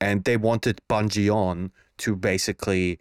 and they wanted Bungie on to basically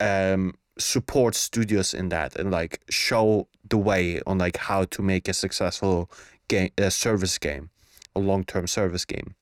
um, support studios in that and like show the way on like how to make a successful game, a service game, a long term service game,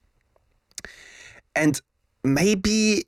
and maybe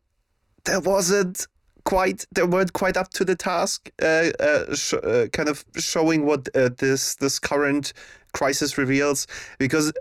there wasn't quite they weren't quite up to the task uh, uh, sh- uh, kind of showing what uh, this this current crisis reveals because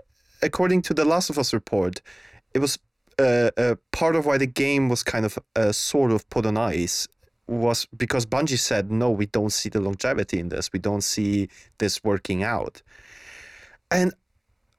according to the last of us report it was uh, uh, part of why the game was kind of uh, sort of put on ice was because Bungie said no we don't see the longevity in this. We don't see this working out. And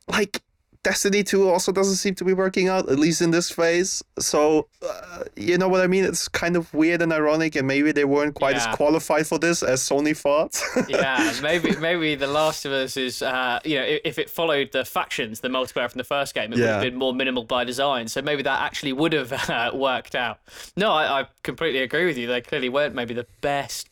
like Destiny 2 also doesn't seem to be working out, at least in this phase. So, uh, you know what I mean? It's kind of weird and ironic, and maybe they weren't quite Yeah. as qualified for this as Sony thought. yeah, maybe maybe The Last of Us is uh, you know if, it followed the factions, the multiplayer from the first game, it would have been more minimal by design. So maybe that actually would have uh, worked out. No, I, I completely agree with you. They clearly weren't maybe the best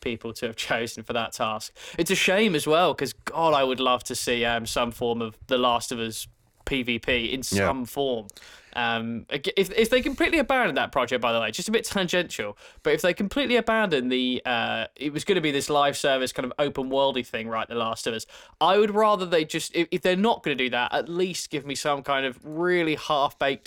people to have chosen for that task. It's a shame as well because God, I would love to see um, some form of The Last of Us PvP in Yeah. some form. Um, if, if they completely abandon that project, by the way, just a bit tangential, but if they completely abandon the, uh, it was going to be this live service kind of open worldy thing, right? The Last of Us. I would rather they just, if, if they're not going to do that, at least give me some kind of really half baked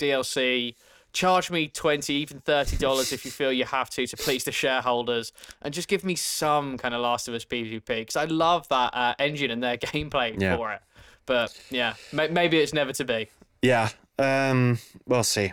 DLC. Charge me twenty, even thirty dollars if you feel you have to to please the shareholders, and just give me some kind of Last of Us PvP because I love that uh, engine and their gameplay Yeah. for it. But yeah, may- maybe it's never to be. yeah, um, we'll see.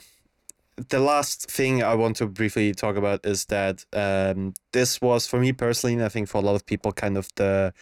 The last thing I want to briefly talk about is that um, this was, for me personally, and I think for a lot of people, kind of the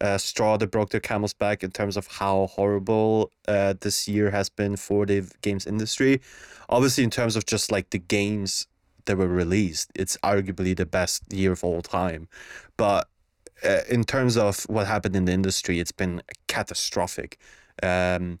uh, straw that broke the camel's back in terms of how horrible uh, this year has been for the games industry. Obviously, in terms of just like the games that were released, it's arguably the best year of all time. But uh, in terms of what happened in the industry, it's been catastrophic. Um,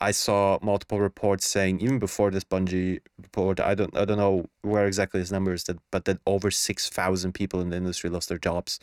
I saw multiple reports saying even before this Bungie report, I don't I don't know where exactly this number is that, but that over six thousand people in the industry lost their jobs.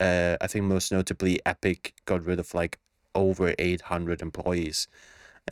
Uh, I think most notably, Epic got rid of like over eight hundred employees.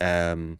Um,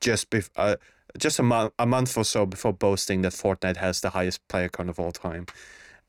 just bef- uh, just a month a month or so before boasting that Fortnite has the highest player count of all time.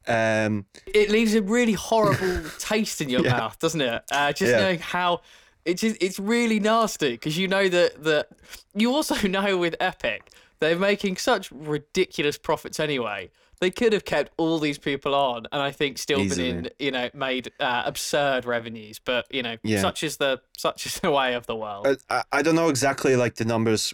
Um, it leaves a really horrible taste in your Yeah. mouth, doesn't it? Uh, just Yeah. knowing how it's just, it's really nasty because you know that that you also know with Epic they're making such ridiculous profits anyway. They could have kept all these people on, and I think still Easily. been in you know made uh, absurd revenues. But you know, Yeah. such is the such is the way of the world. I, I- I don't know exactly like the numbers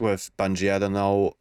with Bungie. I don't know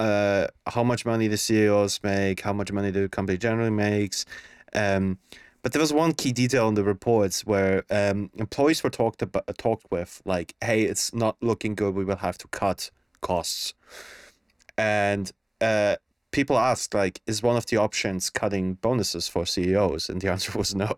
uh, how much money the CEOs make, how much money the company generally makes. Um, but there was one key detail in the reports where um, employees were talked about, talked with, like, "Hey, it's not looking good. We will have to cut costs." And uh, people asked, like, "Is one of the options cutting bonuses for CEOs?" And the answer was no.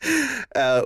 uh,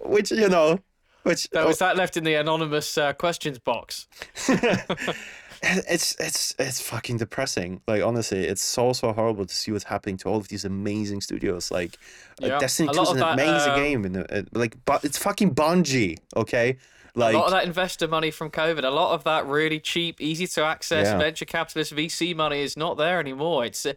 which you know, which That was that left in the anonymous uh, questions box. it's it's it's fucking depressing. Like honestly, it's so so horrible to see what's happening to all of these amazing studios. Like, Yeah. Destiny Two is an that, amazing uh, game, and uh, like, but it's fucking Bungie, okay? Like, a lot of that investor money from COVID, a lot of that really cheap, easy to access Yeah. venture capitalist VC money is not there anymore. It's uh,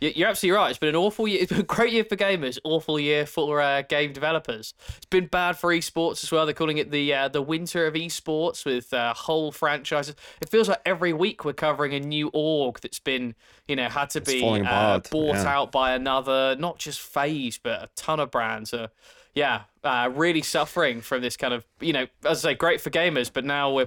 you're absolutely right. It's been an awful year. It's been a great year for gamers, awful year for uh, game developers. It's been bad for esports as well. They're calling it the uh, the winter of esports with uh, whole franchises. It feels like every week we're covering a new org that's been you know had to be uh, bought yeah. out by another, not just FaZe, but a ton of brands are, yeah, uh, really suffering from this kind of, you know, as I say, great for gamers, but now we're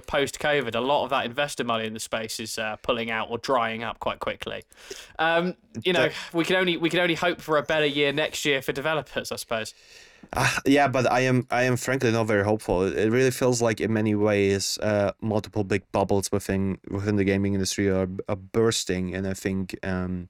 post COVID. A lot of that investor money in the space is uh, pulling out or drying up quite quickly. Um, you know, we can only we can only hope for a better year next year for developers, I suppose. Ah, yeah, but I am I am frankly not very hopeful. It, it really feels like in many ways, uh, multiple big bubbles within within the gaming industry are, are bursting, and I think um,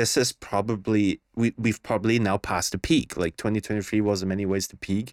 this is probably we we've probably now passed the peak. Like twenty twenty three was in many ways the peak,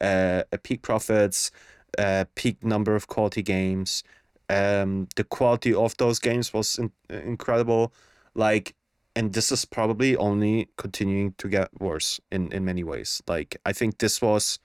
uh, peak profits, uh, peak number of quality games. Um, the quality of those games was in, incredible. Like and this is probably only continuing to get worse in in many ways like i think this was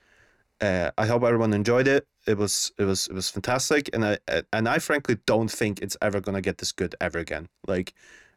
uh, i hope everyone enjoyed it it was it was it was fantastic and i and i frankly don't think it's ever gonna get this good ever again like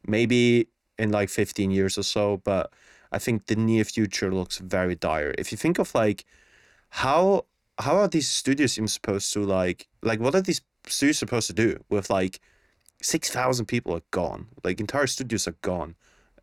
maybe in like 15 years or so but i think the near future looks very dire if you think of like how how are these studios even supposed to like like what are these studios supposed to do with like 6000 people are gone like entire studios are gone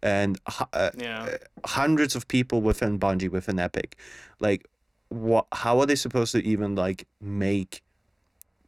and uh, Yeah. hundreds of people within Bungie within Epic like what how are they supposed to even like make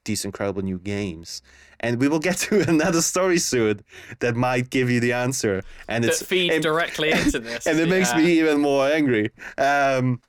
these incredible new games and we will get to another story soon that might give you the answer and That it's feed and- directly into this. and it makes yeah. me even more angry um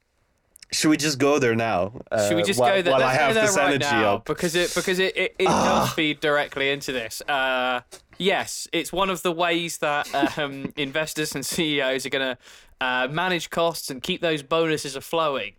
should we just go there now uh, Should we just while, go there? while I have there this right energy now up because it because it, it, it Ah. does feed directly into this. Uh, yes, it's one of the ways that um, investors and CEOs are going to uh, manage costs and keep those bonuses flowing.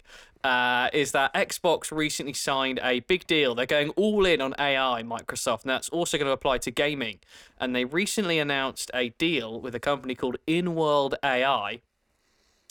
Uh, is that Xbox recently signed a big deal? They're going all in on AI, Microsoft, and that's also going to apply to gaming. And they recently announced a deal with a company called Inworld AI,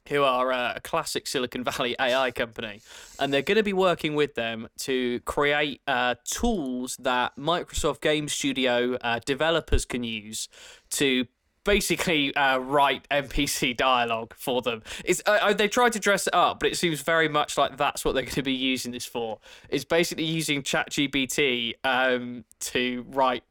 who are uh, a classic Silicon Valley AI company, and they're going to be working with them to create uh, tools that Microsoft Game Studio uh, developers can use to basically uh, write NPC dialogue for them. It's uh, uh, they tried to dress it up, but it seems very much like that's what they're going to be using this for. It's basically using ChatGPT um, to write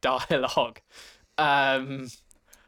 dialogue. Um,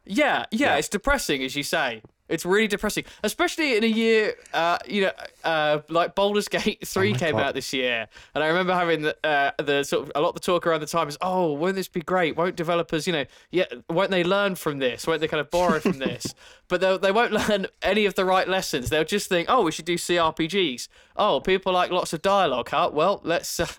yeah, yeah, it's depressing, as you say. It's really depressing, especially in a year, uh, you know, uh, like Baldur's Gate Three Oh came God. out this year, and I remember having the uh, the sort of a lot of the talk around the time is, oh, won't this be great? Won't developers, you know, yeah, won't they learn from this? Won't they kind of borrow from this? But they they won't learn any of the right lessons. They'll just think, oh, we should do CRPGs. Oh, people like lots of dialogue, huh? Well, let's.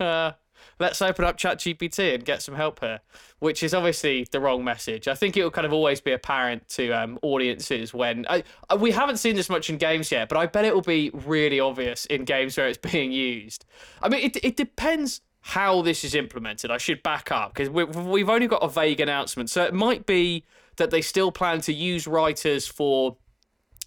Uh, let's open up ChatGPT and get some help here, which is obviously the wrong message. I think it will kind of always be apparent to um, audiences when I, we haven't seen this much in games yet, but I bet it will be really obvious in games where it's being used. I mean, it, it depends how this is implemented. I should back up because we, we've only got a vague announcement, so it might be that they still plan to use writers for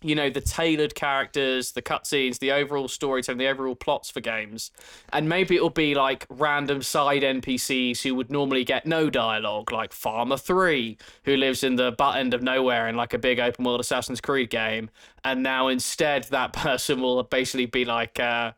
you know, the tailored characters, the cutscenes, the overall storytelling, the overall plots for games. And maybe it'll be like random side NPCs who would normally get no dialogue, like Farmer 3, who lives in the butt end of nowhere in like a big open world Assassin's Creed game. And now instead, that person will basically be like uh,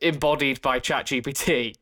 embodied by ChatGPT.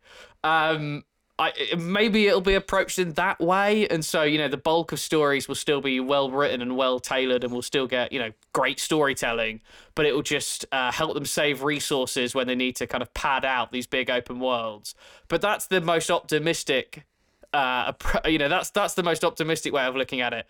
Um, I, maybe it'll be approached in that way, and so you know the bulk of stories will still be well written and well tailored, and we'll still get you know great storytelling. But it will just uh, help them save resources when they need to kind of pad out these big open worlds. But that's the most optimistic, uh, you know, that's that's the most optimistic way of looking at it.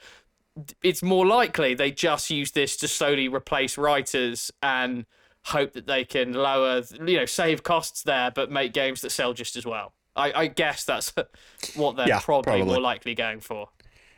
It's more likely they just use this to slowly replace writers and hope that they can lower, you know, save costs there, but make games that sell just as well. I, I guess that's what they're Yeah, probably, probably. more likely going for.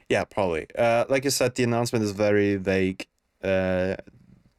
Yeah, probably. Uh, like you said, the announcement is very vague. Uh,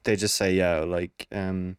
they just say, yeah, like, um,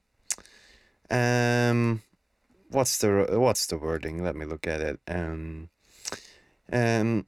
um, what's the what's the wording? Let me look at it. Um, um,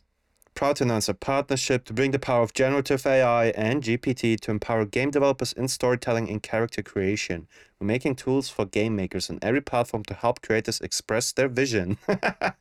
proud to announce a partnership to bring the power of generative AI and GPT to empower game developers in storytelling and character creation. We're making tools for game makers on every platform to help creators express their vision. uh,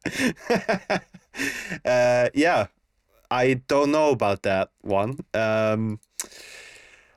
yeah, I don't know about that one. Um,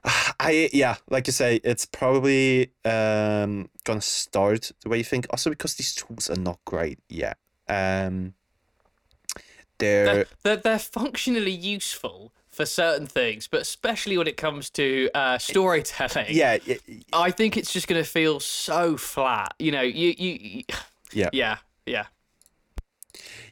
I yeah, like you say, it's probably um, gonna start the way you think. Also because these tools are not great yet. Um, they're They're, they're, they're functionally useful for certain things, but especially when it comes to uh, storytelling. yeah, I think it's just going to feel so flat. You know, you, you, you yeah, yeah, yeah.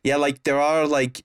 yeah. Like there are like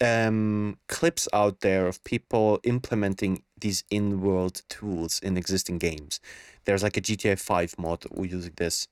um clips out there of people implementing these Inworld tools in existing games. There's like a GTA 5 mod using this,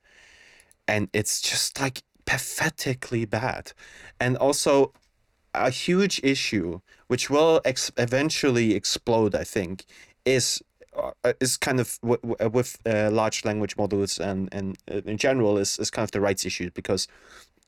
and it's just like pathetically bad. And also, a huge issue, which will ex- eventually explode, I think, is uh, is kind of w- w- with uh, large language models and and uh, in general is, is kind of the rights issue because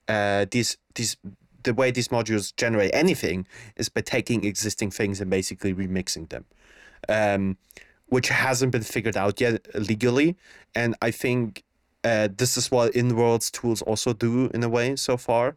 uh, these these the way these modules generate anything is by taking existing things and basically remixing them, um, which hasn't been figured out yet legally, and I think uh, this is what Inworld's tools also do in a way so far.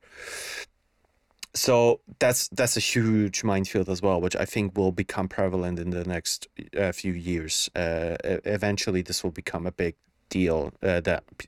So that's that's a huge minefield as well, which I think will become prevalent in the next uh, few years. Uh, eventually, this will become a big deal uh, that p-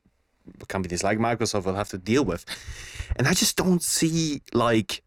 companies like Microsoft will have to deal with, and I just don't see like.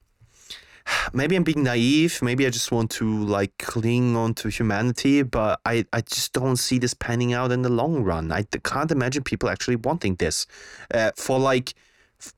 Maybe I'm being naive. Maybe I just want to like cling on to humanity, but I, I just don't see this panning out in the long run. I can't imagine people actually wanting this, uh, for like,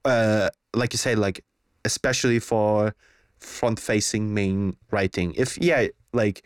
uh, like you say, like especially for front-facing main writing. If yeah, like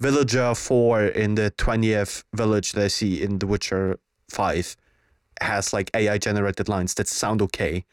Villager Four in the twentieth village that I see in The Witcher Five has like AI generated lines that sound okay,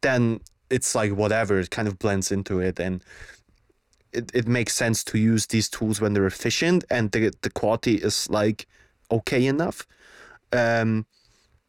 then it's like whatever. It kind of blends into it and. It, it makes sense to use these tools when they're efficient and the, the quality is like okay enough. Um,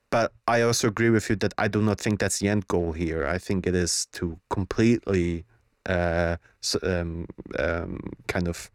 but I also agree with you that I do not think that's the end goal here. I think it is to completely uh, um, um, kind of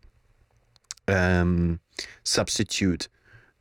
um, substitute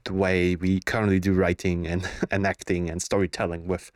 the way we currently do writing and, and acting and storytelling with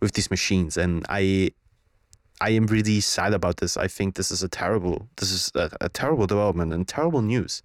with these machines. And I I am really sad about this. I think this is a terrible this is a, a terrible development and terrible news.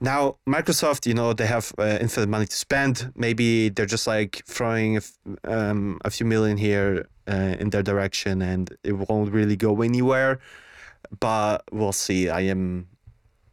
Now, Microsoft, you know, they have uh, infinite money to spend. Maybe they're just like throwing a, f- um, a few million here uh, in their direction and it won't really go anywhere. But we'll see. I am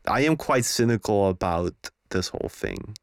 I am quite cynical about this whole thing.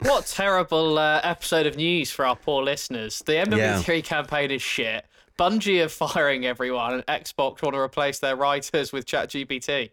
What terrible uh, episode of news for our poor listeners. The MW3 campaign is shit. Bungie are firing everyone, and Xbox want to replace their writers with ChatGPT.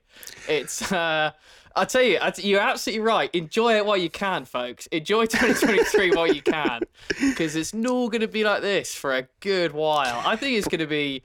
It's, uh, I tell you, you're absolutely right. Enjoy it while you can, folks. Enjoy 2023 while you can, because it's not going to be like this for a good while. I think it's going to be.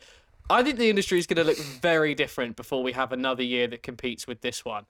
I think the industry is going to look very different before we have another year that competes with this one.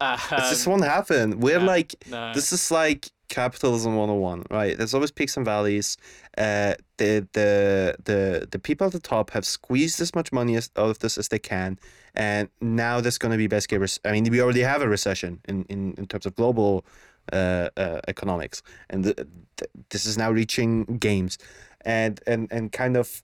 Um, this won't happen. We're no, like no. this is like capitalism 101, right? There's always peaks and valleys. Uh the the the the people at the top have squeezed as much money as, out of this as they can. And now there's gonna be basically res- I mean we already have a recession in, in, in terms of global uh, uh economics. And the, th- this is now reaching games. And and and kind of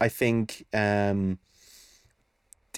I think um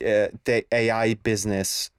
uh, the AI business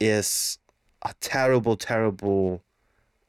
is a terrible, terrible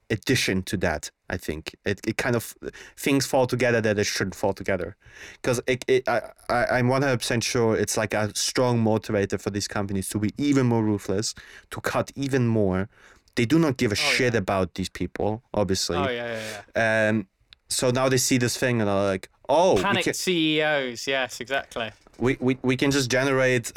addition to that. I think it, it kind of things fall together that it shouldn't fall together, because it, it I, I I'm one hundred percent sure it's like a strong motivator for these companies to be even more ruthless, to cut even more. They do not give a shit about these people, obviously. oh yeah, yeah, yeah. Um, so now they see this thing and are like, oh, Panicked can, CEOs. Yes, exactly. we, we, we can just generate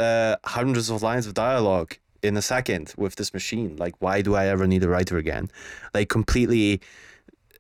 uh, hundreds of lines of dialogue in a second with this machine. Like, why do I ever need a writer again? Like, completely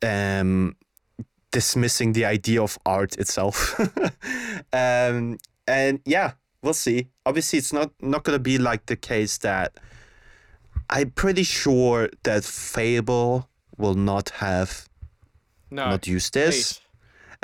um, dismissing the idea of art itself. um, and yeah, we'll see. Obviously, it's not not gonna be like the case that I'm pretty sure that Fable will not have No, not used please. this.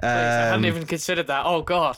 Please, I hadn't Um, even considered that. Oh god.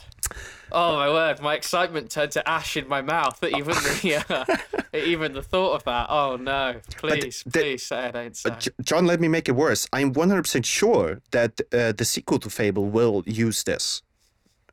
Oh my word! My excitement turned to ash in my mouth. Even the uh, even the thought of that. Oh no! Please, the- please say I don't say. Jon, let me make it worse. I'm 100% sure that uh, the sequel to Fable will use this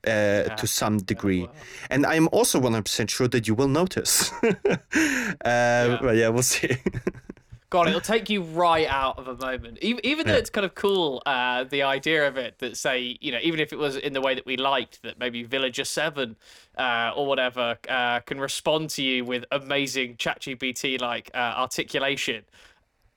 uh, to some degree. well. And I'm also 100% sure that you will notice. uh, But yeah, we'll see. God, it'll take you right out of a moment. Even, even though Yeah. it's kind of cool, uh, the idea of it that say, you know, even if it was in the way that we liked, that maybe Villager Seven uh, or whatever uh, can respond to you with amazing ChatGPT like uh, articulation.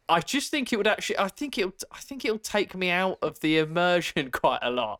I just think it would actually. I think it. I think it'll take me out of the immersion quite a lot.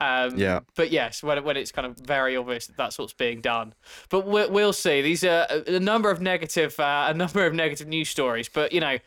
Um, Yeah. But yes, when, when it's kind of very obvious that that's what's being done. But we'll, we'll see. These are a, number of negative, uh, a number of negative news stories. But you know,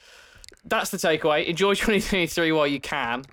that's the takeaway. Enjoy 2023 while you can,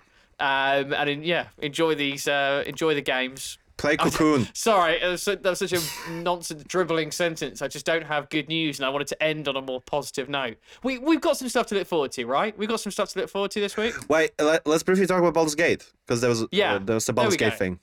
um, and yeah, enjoy these. Uh, enjoy the games. Play Cocoon. Sorry, it was, so- that was such a nonsense, dribbling sentence. I just don't have good news, and I wanted to end on a more positive note. We we've got some stuff to look forward to, right? We've got some stuff to look forward to this week. Wait, let, us briefly talk about Baldur's Gate. Because there was, Yeah, uh, there was the Baldur's Gate go. thing.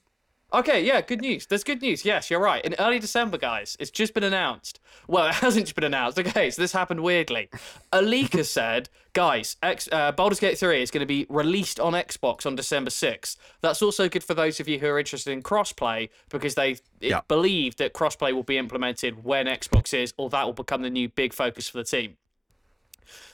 Okay, yeah, good news. There's good news. Yes, you're right. In early December, guys, it's just been announced. Well, it hasn't just been announced. Okay, so this happened weirdly. A leaker said, guys, X, uh, Baldur's Gate 3 is going to be released on Xbox on December 6th. That's also good for those of you who are interested in crossplay because they Yeah. believe that crossplay will be implemented when Xbox is, or that will become the new big focus for the team.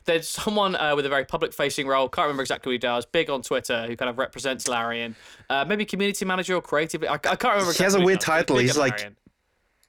There's someone uh, with a very public facing role, can't remember exactly who he does, big on Twitter, who kind of represents Larian. Uh, maybe community manager or creative. I, I can't remember He has a weird does, title. He's like-.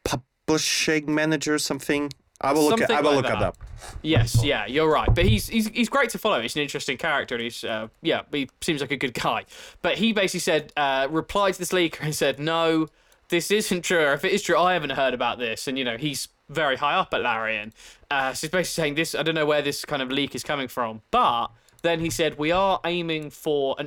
Publishing manager or something. I will look, Something I will like look that. up. Yes, yeah, you're right. But he's he's he's great to follow. He's an interesting character, and he's uh, yeah, he seems like a good guy. But he basically said, uh, replied to this leaker and said, no, this isn't true. Or if it is true, I haven't heard about this. And you know, he's very high up at Larian. Uh, so he's basically saying this. I don't know where this kind of leak is coming from, but. Then he said, We are aiming for an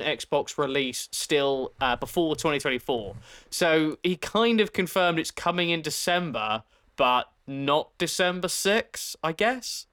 Xbox release still uh, before 2024. So he kind of confirmed it's coming in December, but not December 6th, I guess.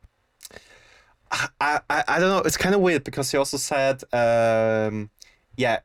I, I, I don't know. It's kind of weird because he also said, um, yeah,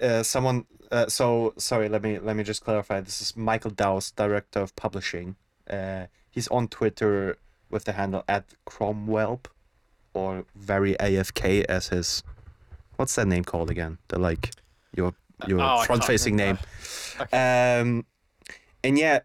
uh, someone. Uh, so sorry. Let me let me just clarify. This is Michael Douse, director of publishing. Uh, he's on Twitter with the handle at Cromwelp, or very AFK as his. What's that name called again? The like your your Oh, front-facing name. remember. Um, and yeah,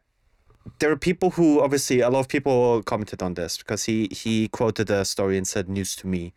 there are people who obviously a lot of people commented on this because he he quoted a story and said news to me,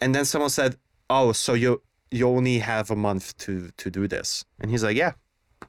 and then someone said, "Oh, so you you only have a month to to do this," and he's like, "Yeah."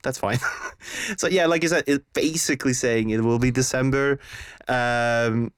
That's fine. so yeah, like I said, it's basically saying it will be December. Um,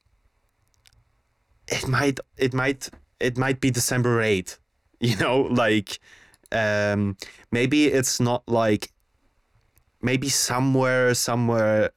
it might, it might, it might be December eighth. You know, like um, maybe it's not like maybe somewhere somewhere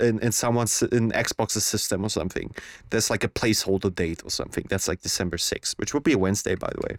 in, in someone's in Xbox's system or something. There's like a placeholder date or something. That's like December 6th, which would be a Wednesday by the way.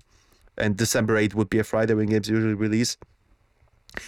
And December 8th would be a Friday when games usually release.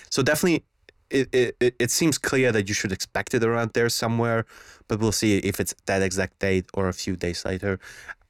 So definitely it, it, it- it seems clear that you should expect it around there somewhere, but we'll see if it's that exact date or a few days later.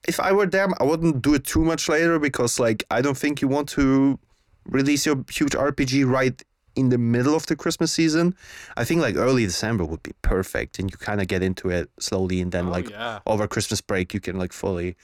If I were them, I wouldn't do it too much later because like I don't think you want to release your huge RPG right in the middle of the Christmas season. I think like early December would be perfect, and you kind of get into it slowly, and then Oh, like yeah. over Christmas break, you can like fully,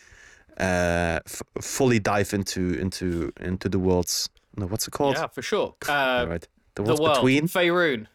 uh, f- fully dive into into into the worlds. No, what's it called? Yeah, for sure. Uh, All right, the the worlds world. between Faerun.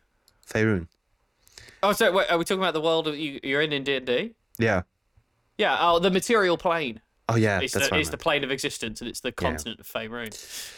Faerun. Oh, so Wait, are we talking about the world that you, you're in in D and D? Yeah. Yeah. Oh, the material plane. Oh yeah, It's that's the, it's the plane of existence, and it's the continent of Faerun.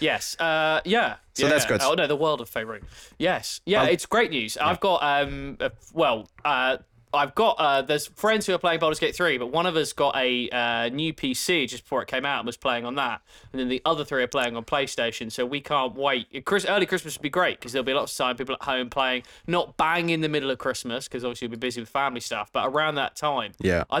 Yes. Uh, yeah. So yeah. that's good. Oh no, the world of Faerun. Yes. Yeah, Um, it's great news. I've got um, well, uh, I've got uh, there's friends who are playing Baldur's Gate 3, but one of us got a uh, new PC just before it came out and was playing on that, and then the other three are playing on PlayStation. So we can't wait. Chris, early Christmas would be great because there'll be lots of time people at home playing, not bang in the middle of Christmas because obviously we'll be busy with family stuff, but around that time. Yeah. I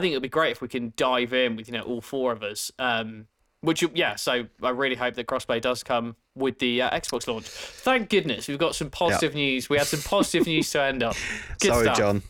think it'd be great if we can dive in with you know all four of us. Um, which yeah, so I really hope that crossplay does come with the uh, Xbox launch. Thank goodness we've got some positive news. We had some positive news to end up. Good Sorry, stuff. Jon.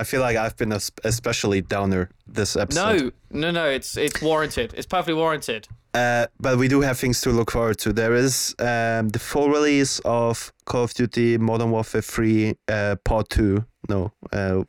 I feel like I've been es- especially downer this episode. No, no, no. It's it's warranted. It's perfectly warranted. Uh, but we do have things to look forward to. There is um, the full release of Call of Duty Modern Warfare 3 uh, Part 2. No, uh,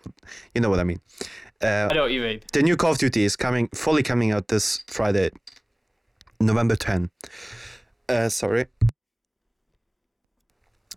you know what I mean. Uh, I know what you mean. the new Call of Duty is coming, fully coming out this Friday, November 10. Uh, sorry.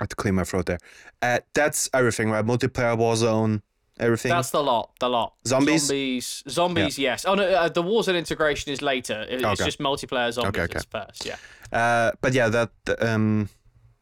I had to clear my throat there. Uh, that's everything, right? Multiplayer Warzone, everything. That's the lot. The lot. Zombies? Zombies. Zombies. Yes. Oh no. Uh, the Warzone integration is later. It- It's Okay. just multiplayer zombies Okay, okay. first. Yeah. Uh, but yeah, that um,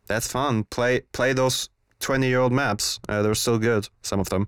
that's fun. Play play those twenty year old maps. Uh, they're still good. Some of them.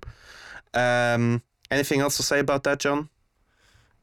Um, anything else to say about that, Jon?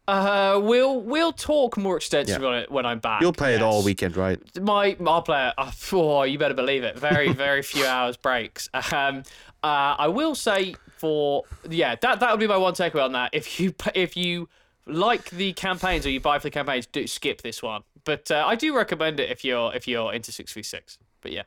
Uh, we'll we'll talk more extensively on it when I'm back. You'll play it all weekend, right? My I'll play it. Oh, you better believe it. Very very few hours breaks. Um, uh, I will say for yeah that that would be my one takeaway on that. If you if you like the campaigns or you buy for the campaigns, do skip this one. But uh, I do recommend it if you're if you're into six v six. But yeah.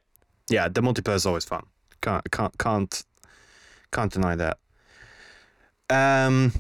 Yeah, the multiplayer is always fun. Can't can't can't can't deny that. Um,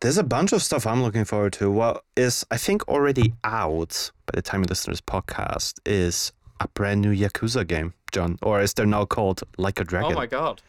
there's a bunch of stuff I'm looking forward to. What is I think already out by the time you listen to this podcast is a brand new Yakuza game, Jon, or as they're now called, Like a Dragon. Oh my god.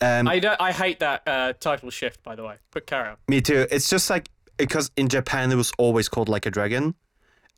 um, I don't, I hate that uh, title shift by the way. But carry on. Me too. It's just like because in Japan it was always called like a dragon,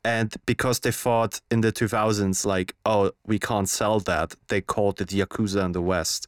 and because they thought in the 2000s like oh we can't sell that, they called it Yakuza in the West,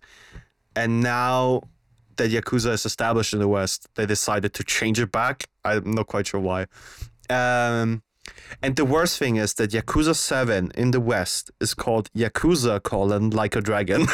and now that Yakuza is established in the West, they decided to change it back. I'm not quite sure why. Um, and the worst thing is that Yakuza 7 in the West is called Yakuza colon like a dragon.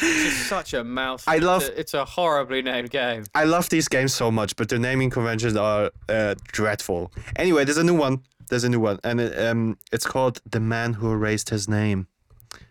It's such a mouth. I it's love- a- It's a horribly named game. I love these games so much, but their naming conventions are uh, dreadful. Anyway, there's a new one. There's a new one, and it, um, it's called "The Man Who Erased His Name."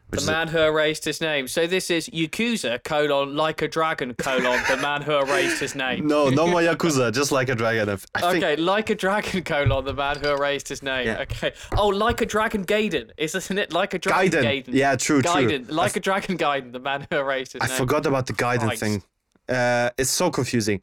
Which The is a- man who erased his name. So this is Yakuza colon like a dragon colon the man who erased his name. no, no more Yakuza, just like a dragon. I think Okay, like a dragon colon the man who erased his name. Yeah. Okay. Oh, like a dragon Gaiden. Isn't it like a dragon Gaiden. Gaiden? Yeah, true, true. Gaiden. Like a dragon Gaiden, the man who erased his I name. I forgot about the Gaiden Christ. thing. Uh, it's so confusing,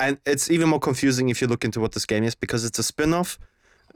and it's even more confusing if you look into what this game is because it's a spin-off,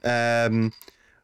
um,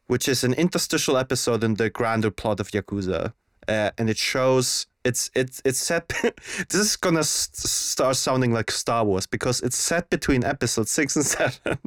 which is an interstitial episode in the grander plot of Yakuza, uh, and it shows it's it's it's set. this is gonna s- start sounding like Star Wars because it's set between episode six and seven.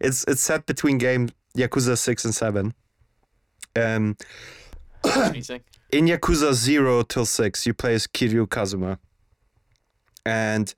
it's it's set between game Yakuza six and seven. Um, in Yakuza 0 till 6, you play as Kiryu Kazuma. And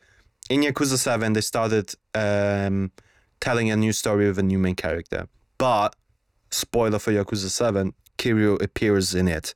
in Yakuza 7, they started um, telling a new story with a new main character. But, spoiler for Yakuza 7, Kiryu appears in it.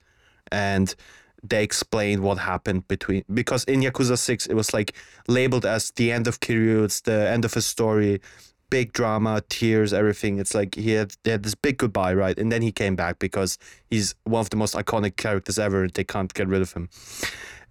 And they explain what happened between. Because in Yakuza 6, it was like labeled as the end of Kiryu, it's the end of his story. Big drama, tears, everything. It's like he had, they had this big goodbye, right? And then he came back because he's one of the most iconic characters ever. They can't get rid of him.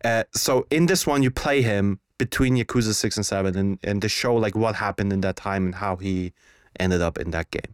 Uh, so in this one, you play him between Yakuza six and seven, and and they show like what happened in that time and how he ended up in that game.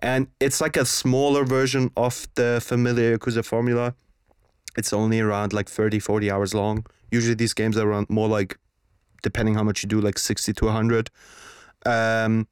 And it's like a smaller version of the familiar Yakuza formula. It's only around like 30, 40 hours long. Usually these games are around more like, depending how much you do, like 60 to 100. Um,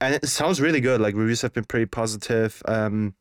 and it sounds really good. Like reviews have been pretty positive. Um,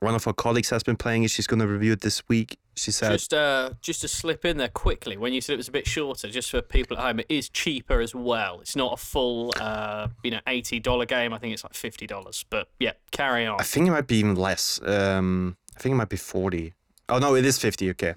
one of our colleagues has been playing it. She's going to review it this week. She said, Just uh, just to slip in there quickly, when you said it was a bit shorter, just for people at home, it is cheaper as well. It's not a full, uh, you know, eighty dollar game. I think it's like fifty dollars. But yeah, carry on. I think it might be even less. Um, I think it might be 40. Oh, no, it is 50. Okay.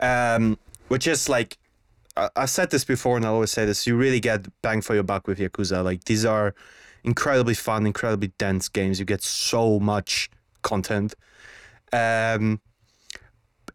Um, which is like, I, I've said this before and I always say this you really get bang for your buck with Yakuza. Like, these are incredibly fun, incredibly dense games. You get so much content. Um,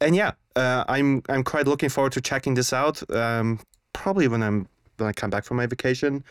and yeah, uh, I'm I'm quite looking forward to checking this out. Um, probably when I'm when I come back from my vacation.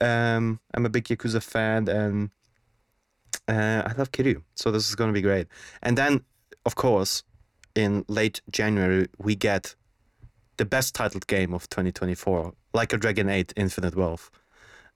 Um, I'm a big Yakuza fan, and uh, I love Kiryu, so this is going to be great. And then, of course, in late January, we get the best titled game of 2024, Like a Dragon 8 Infinite Wealth,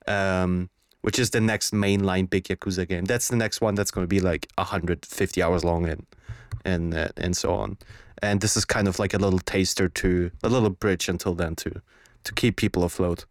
um, which is the next mainline big Yakuza game. That's the next one that's going to be like 150 hours long and and uh, and so on. And this is kind of like a little taster to a little bridge until then to to keep people afloat.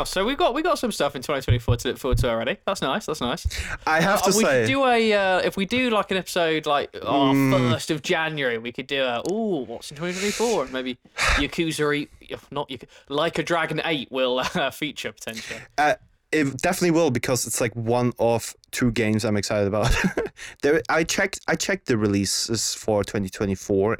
Oh, so we've got we got some stuff in 2024 to look forward to already. That's nice. That's nice. I have to Uh, we say, could do a uh, if we do like an episode like oh, Mm. first of January, we could do a oh what's in 2024 and maybe Yakuza eight, not Yakuza, like a Dragon eight will uh, feature potentially. uh, it definitely will because it's like one of two games I'm excited about. there, I checked. I checked the releases for 2024,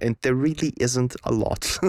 and there really isn't a lot.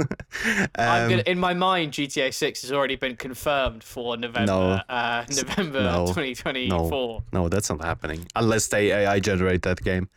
Um, gonna, in my mind, GTA six has already been confirmed for November No. uh, November no. 2024. no, that's not happening unless they AI generate that game.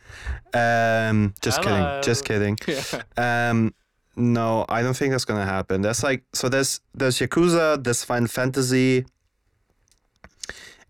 Um, just Hello. kidding. Just kidding. Um, no, I don't think that's gonna happen. There's like so there's there's Yakuza, there's Final Fantasy,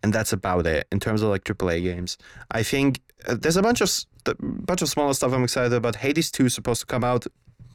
and that's about it in terms of like AAA games. I think uh, there's a bunch of a bunch of smaller stuff I'm excited about. Hades two is supposed to come out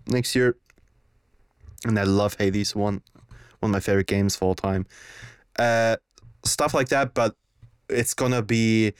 next year, and I love Hades one one of my favorite games of all time. Uh, stuff like that, but it's gonna be.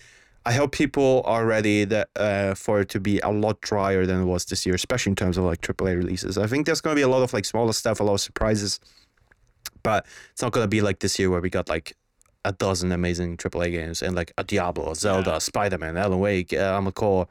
I hope people are ready that uh, for it to be a lot drier than it was this year, especially in terms of like AAA releases. I think there's gonna be a lot of like smaller stuff, a lot of surprises, but it's not gonna be like this year where we got like a dozen amazing AAA games and like a Diablo, a Zelda, Yeah. Spider Man, Alan Wake, uh, Armored Core,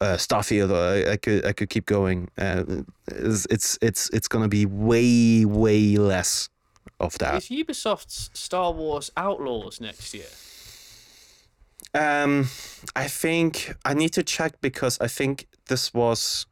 uh, Starfield. Uh, I, could I could keep going. Uh, it's, it's it's it's gonna be way way less of that. Is Ubisoft's Star Wars Outlaws next year? Um, I think I need to check because I think this was.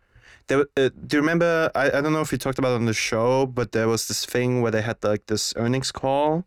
There, uh, do you remember? I, I don't know if we talked about it on the show, but there was this thing where they had like this earnings call,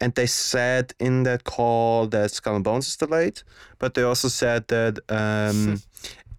and they said in that call that Skull and Bones is delayed, but they also said that um,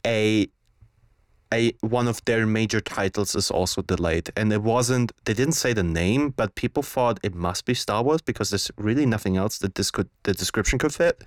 a a one of their major titles is also delayed, and it wasn't. They didn't say the name, but people thought it must be Star Wars because there's really nothing else that this could the description could fit.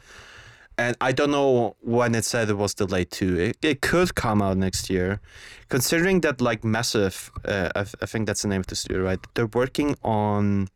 And I don't know when it said it was delayed too. It, it could come out next year, considering that like massive. Uh, I, I think that's the name of the studio, right? They're working on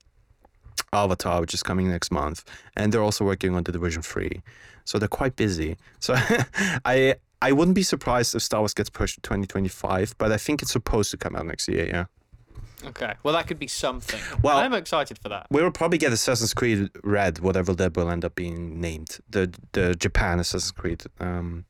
Avatar, which is coming next month, and they're also working on the Division Three, so they're quite busy. So I I wouldn't be surprised if Star Wars gets pushed to 2025, but I think it's supposed to come out next year. Yeah, Okay, well that could be something. Well- I'm excited for that. we will probably get Assassin's Creed Red, whatever that will end up being named, the the Japan Assassin's Creed. Um,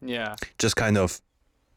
Yeah. just kind of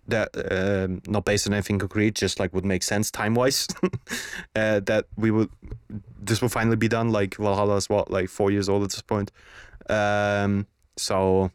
that um, not based on anything concrete, just like would make sense time wise. uh, that we would this will finally be done. Like Valhalla is what like four years old at this point. Um, so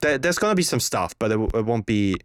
there, there's gonna be some stuff, but it, w- it won't be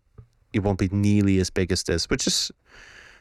it won't be nearly as big as this, which is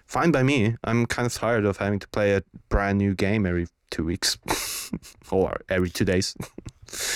fine by me. I'm kind of tired of having to play a brand new game every two weeks or every two days.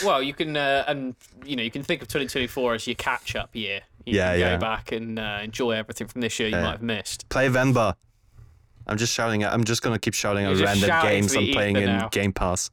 Well, you can uh, and you know you can think of 2024 as your catch-up year. You Yeah, can go yeah. back and uh, enjoy everything from this year you Yeah. might have missed. Play Venba. I'm just shouting. I'm just gonna keep shouting You're out random shouting games I'm playing in now. Game Pass.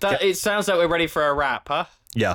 That, It sounds like we're ready for a wrap, huh? Yeah.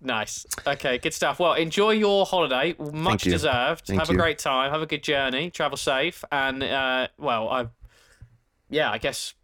Nice. Okay, good stuff. Well, enjoy your holiday. Much you. deserved. Thank have you. a great time. Have a good journey. Travel safe. And uh, well, I, yeah, I guess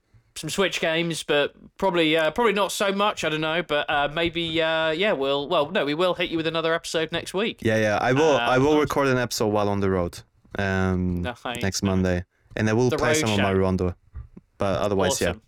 some Switch games, but probably uh, probably not so much. I don't know, but uh, maybe uh, yeah, we'll well no, we will hit you with another episode next week. Yeah, yeah. I will. I will record an episode while on the road. Um, next Monday, and I will The play some of my show. rondo. But otherwise, Awesome.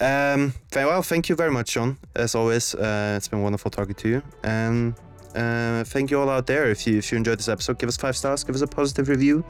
yeah. Um. Well, thank you very much, Jon. As always, uh, it's been wonderful talking to you. And uh, thank you all out there. If you if you enjoyed this episode, give us five stars. Give us a positive review.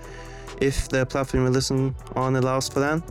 If the platform you listen on allows for that.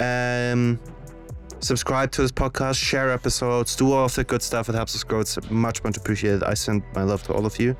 Um. Subscribe to this podcast, share episodes, do all of the good stuff. It helps us grow. It's much, much appreciated. I send my love to all of you.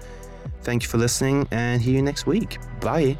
Thank you for listening and see you next week. Bye.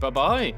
Bye bye.